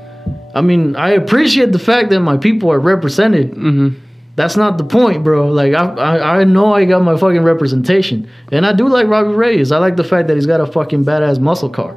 I mean, I appreciate the fact that my people are represented. hmm That's not the point, bro. Like I, I, I know I got my fucking representation, and I do like Robbie Reyes. I like the fact that he's got a fucking badass muscle car.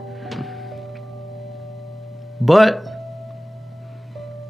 But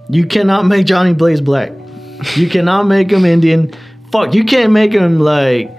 you cannot make Johnny Blaze black. You cannot make him Indian. Fuck, you can't make him like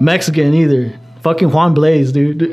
Mexican either. Fucking Juan Blaze, dude.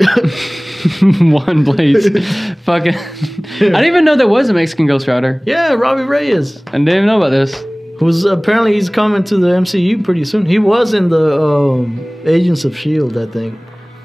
One Blaze. Fucking. I didn't even know there was a Mexican Ghost Rider. yeah, Robbie Reyes. I didn't even know about this. Who's apparently he's coming to the MCU pretty soon. He was in the um, Agents of Shield, I think.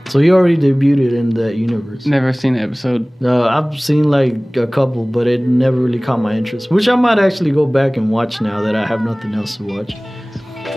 So you already debuted in that universe. Never seen the episode. Uh, I've seen like a couple, but it never really caught my interest. Which I might actually go back and watch now that I have nothing else to watch.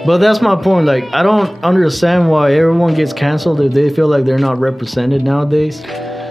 But that's my point. Like, I don't understand why everyone gets canceled if they feel like they're not represented nowadays.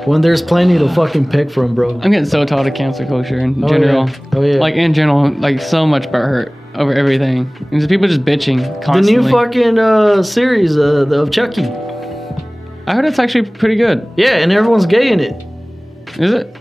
When there's plenty to fucking pick from, bro. I'm getting so tired of cancel culture in Oh, general. yeah. Oh, yeah. Like in general, like so much hurt over everything. And just people just bitching constantly. The new fucking uh, series uh, of Chucky. I heard it's actually pretty good. Yeah, and everyone's gay in it. Is it?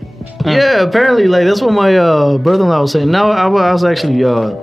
Oh. Yeah, apparently, like that's what my uh, brother-in-law was saying. Now I, I was actually uh,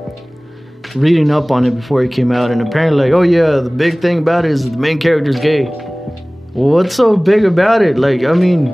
reading up on it before it came out, and apparently, like, oh yeah, the big thing about it is the main character's gay. What's so big about it? Like, I mean,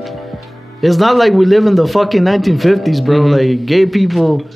it's not like we live in the fucking 1950s, bro. Mhm. Like, gay people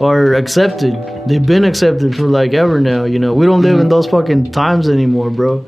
are accepted. They've been accepted for like ever now. You know, we don't live in those fucking times anymore, bro.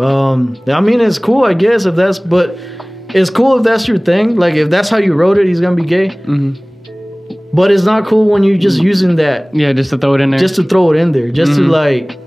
Um, I mean, it's cool, I guess, if that's, but it's cool if that's your thing. Like, if that's how you wrote it, he's gonna be gay. hmm But it's not cool when you're just using that Yeah, just to throw it in there. just to throw it in there, just to Mhm. like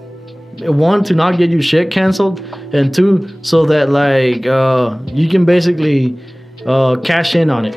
one to not get your shit canceled, and two so that like uh, you can basically uh, cash in on it.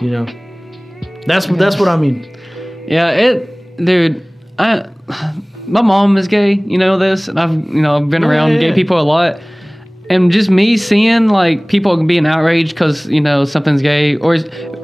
You know, that's that's what I mean. Yeah, it, dude. I, my mom is gay. You know this, and I've, you know, I've been Oh, around yeah, gay yeah. people a lot, and just me seeing like people being outraged because you know something's gay, or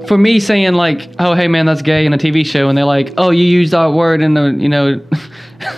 for me saying like, oh hey man, that's gay in a TV show, and they're like, oh you used that word in the, you know,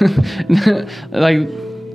like,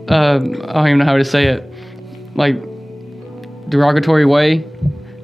um, I don't even know how to say it, like derogatory way,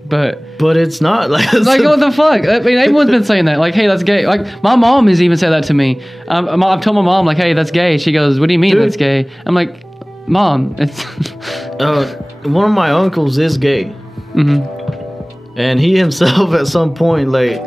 but. But it's not like like what the fuck? I mean, everyone's been saying that. Like, hey, that's gay. Like, my mom has even said that to me. Um, I've told my mom, like, hey, that's gay. She goes, what do you mean Dude. that's gay? I'm like, mom, it's. uh, one of my uncles is gay. mm-hmm. and he himself at some point like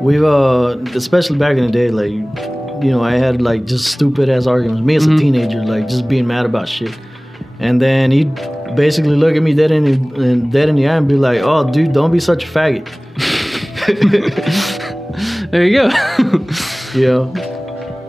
we've uh especially back in the day like you know i had like just stupid ass arguments me as a Mhm. teenager like just being mad about shit and then he'd basically look at me dead in the, dead in the eye and be like oh dude don't be such a faggot There you go. yeah.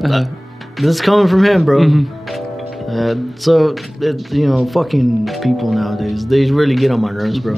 know Uh, this is coming from him bro mhm. Uh, so it, you know, fucking people nowadays, they really get on my nerves, bro.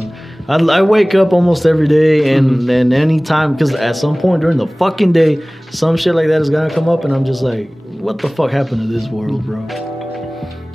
I, I wake up almost every day, and Mm-hmm. and any time, because at some point during the fucking day, some shit like that is gonna come up, and I'm just like, what the fuck happened to this world, bro?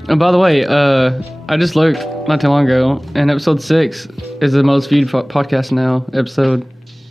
And by the way, uh, I just looked not too long ago, and episode six is the most viewed po- podcast now. Episode,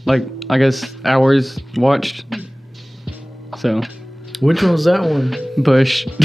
like, I guess hours watched. So, Which one was that one? Bush.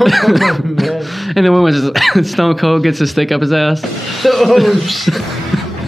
oh, man. And then when was Stone Cold gets a stick up his ass. Oh, shit.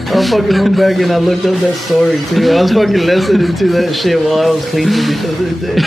I fucking went back and I looked up that story too. I was fucking listening to that shit while I was cleaning the other day.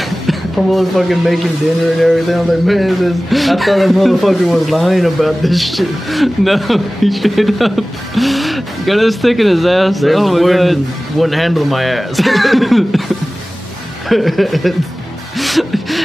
I'm motherfucking making dinner and everything. I'm like, man, this, I thought that motherfucker was lying about this shit. No, he straight up got a stick in his ass. There's oh my wouldn't, god! wouldn't handle my ass.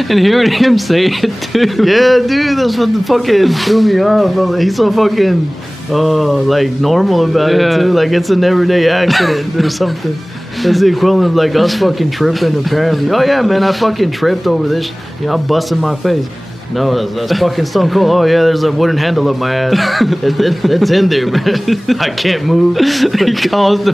And hearing him say it too. yeah, dude, that's what the fucking threw me off. Like, he's so fucking uh like normal about Yeah. it too. Like it's an everyday accident or something. That's the equivalent of like us fucking tripping apparently. Oh yeah, man, I fucking tripped over this. You know, I'm busting my face. No, that's, that's fucking stone cold. Oh yeah, there's a wooden handle up my ass. It, it, it's in there, man. I can't move. he calls the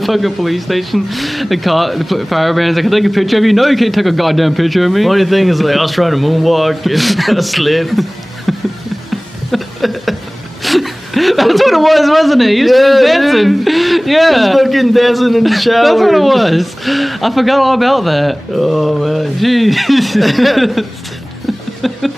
fucking police station. The car, the pl- fire like, "Can I take a picture of you?" No, you can't take a goddamn picture of me. Funny thing is, like, I was trying to moonwalk and I slipped. That's what it was, wasn't it? You was Yeah, dancing. Yeah. He's fucking dancing in the shower. That's what it was. I forgot all about that. Oh man. Jeez.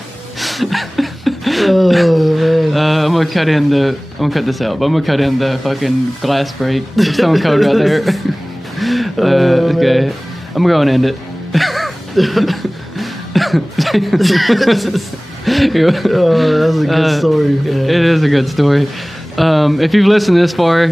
Oh man. Uh, I'm gonna cut in the. I'm gonna cut this out, but I'm gonna cut in the fucking glass break. There's someone code right there. uh, Oh, man. okay, I'm gonna go and end it. Oh, that's a good Uh, story. It Man. is a good story. Um, if you've listened this far,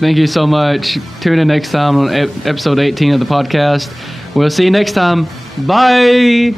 thank you so much. Tune in next time on ep- episode 18 of the podcast. We'll see you next time. Bye.